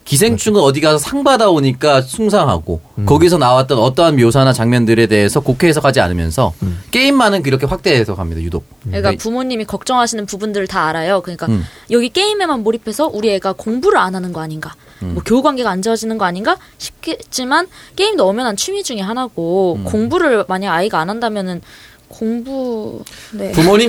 기생충은 어디 가서 상 받아오니까 숭상하고 거기서 나왔던 어떠한 묘사나 장면들에 대해서 곡해 해석하지 않으면서 게임만은 그렇게 확대 해석합니다 유독. 그러니까 부모님이 걱정하시는 부분들을 다 알아요. 그러니까 음. 여기 게임에만 몰입해서 우리 애가 공부를 안 하는 거 아닌가, 음. 뭐 교우 관계가 안 좋아지는 거 아닌가 싶겠지만 게임도 엄연한 취미 중에 하나고 음. 공부를 만약 아이가 안 한다면은 공부 네. 부모님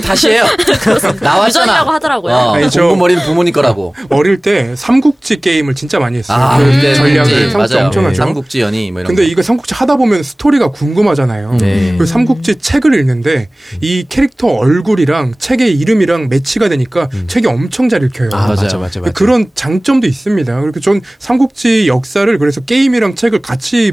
탓이에요. 나왔잖아. 유전이라고 하더라고요. 어, 아니, 저- 공부 머리는 부모님 거라고. 어릴 때 삼국지 게임을 진짜 많이 했어요. 아, 그 그때 전략을 삼국지, 삼국지 맞아요. 엄청 하죠. 삼국지 연이 뭐 이런 근데 거. 이거 삼국지 하다 보면 스토리가 궁금하잖아요. 네. 그 삼국지 책을 읽는데 이 캐릭터 얼굴이랑 책의 이름이랑 매치가 되니까 책이 엄청 잘 읽혀요. 아, 맞아, 맞아요. 맞아, 맞아. 그런 장점도 있습니다. 그리고 전 삼국지 역사를 그래서 게임이랑 책을 같이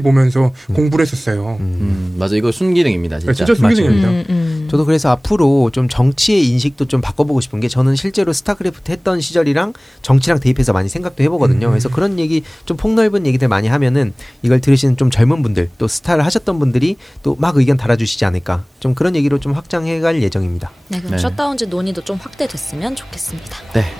보면서 공부를 했었어요. 음, 맞아 이거 순기능입니다 진짜. 네, 진짜 순기능입니다. 음, 음. 저도 그래서 앞으로 좀 정치의 인식도 좀 바꿔보고 싶은 게 저는 실제로 스타크래프트 했던 시절이랑 정치랑 대입해서 많이 생각도 해보거든요. 그래서 그런 얘기 좀 폭넓은 얘기들 많이 하면은 이걸 들으시는 좀 젊은 분들 또 스타를 하셨던 분들이 또 막 의견 달아주시지 않을까 좀 그런 얘기로 좀 확장해갈 예정입니다. 네, 그럼 네. 셧다운제 논의도 좀 확대됐으면 좋겠습니다. 네.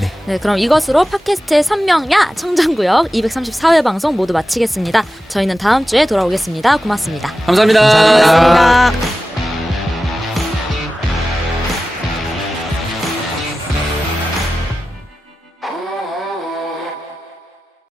네. 네, 그럼 이것으로 팟캐스트의 선명야 청정구역 234회 방송 모두 마치겠습니다. 저희는 다음 주에 돌아오겠습니다. 고맙습니다. 감사합니다. 감사합니다.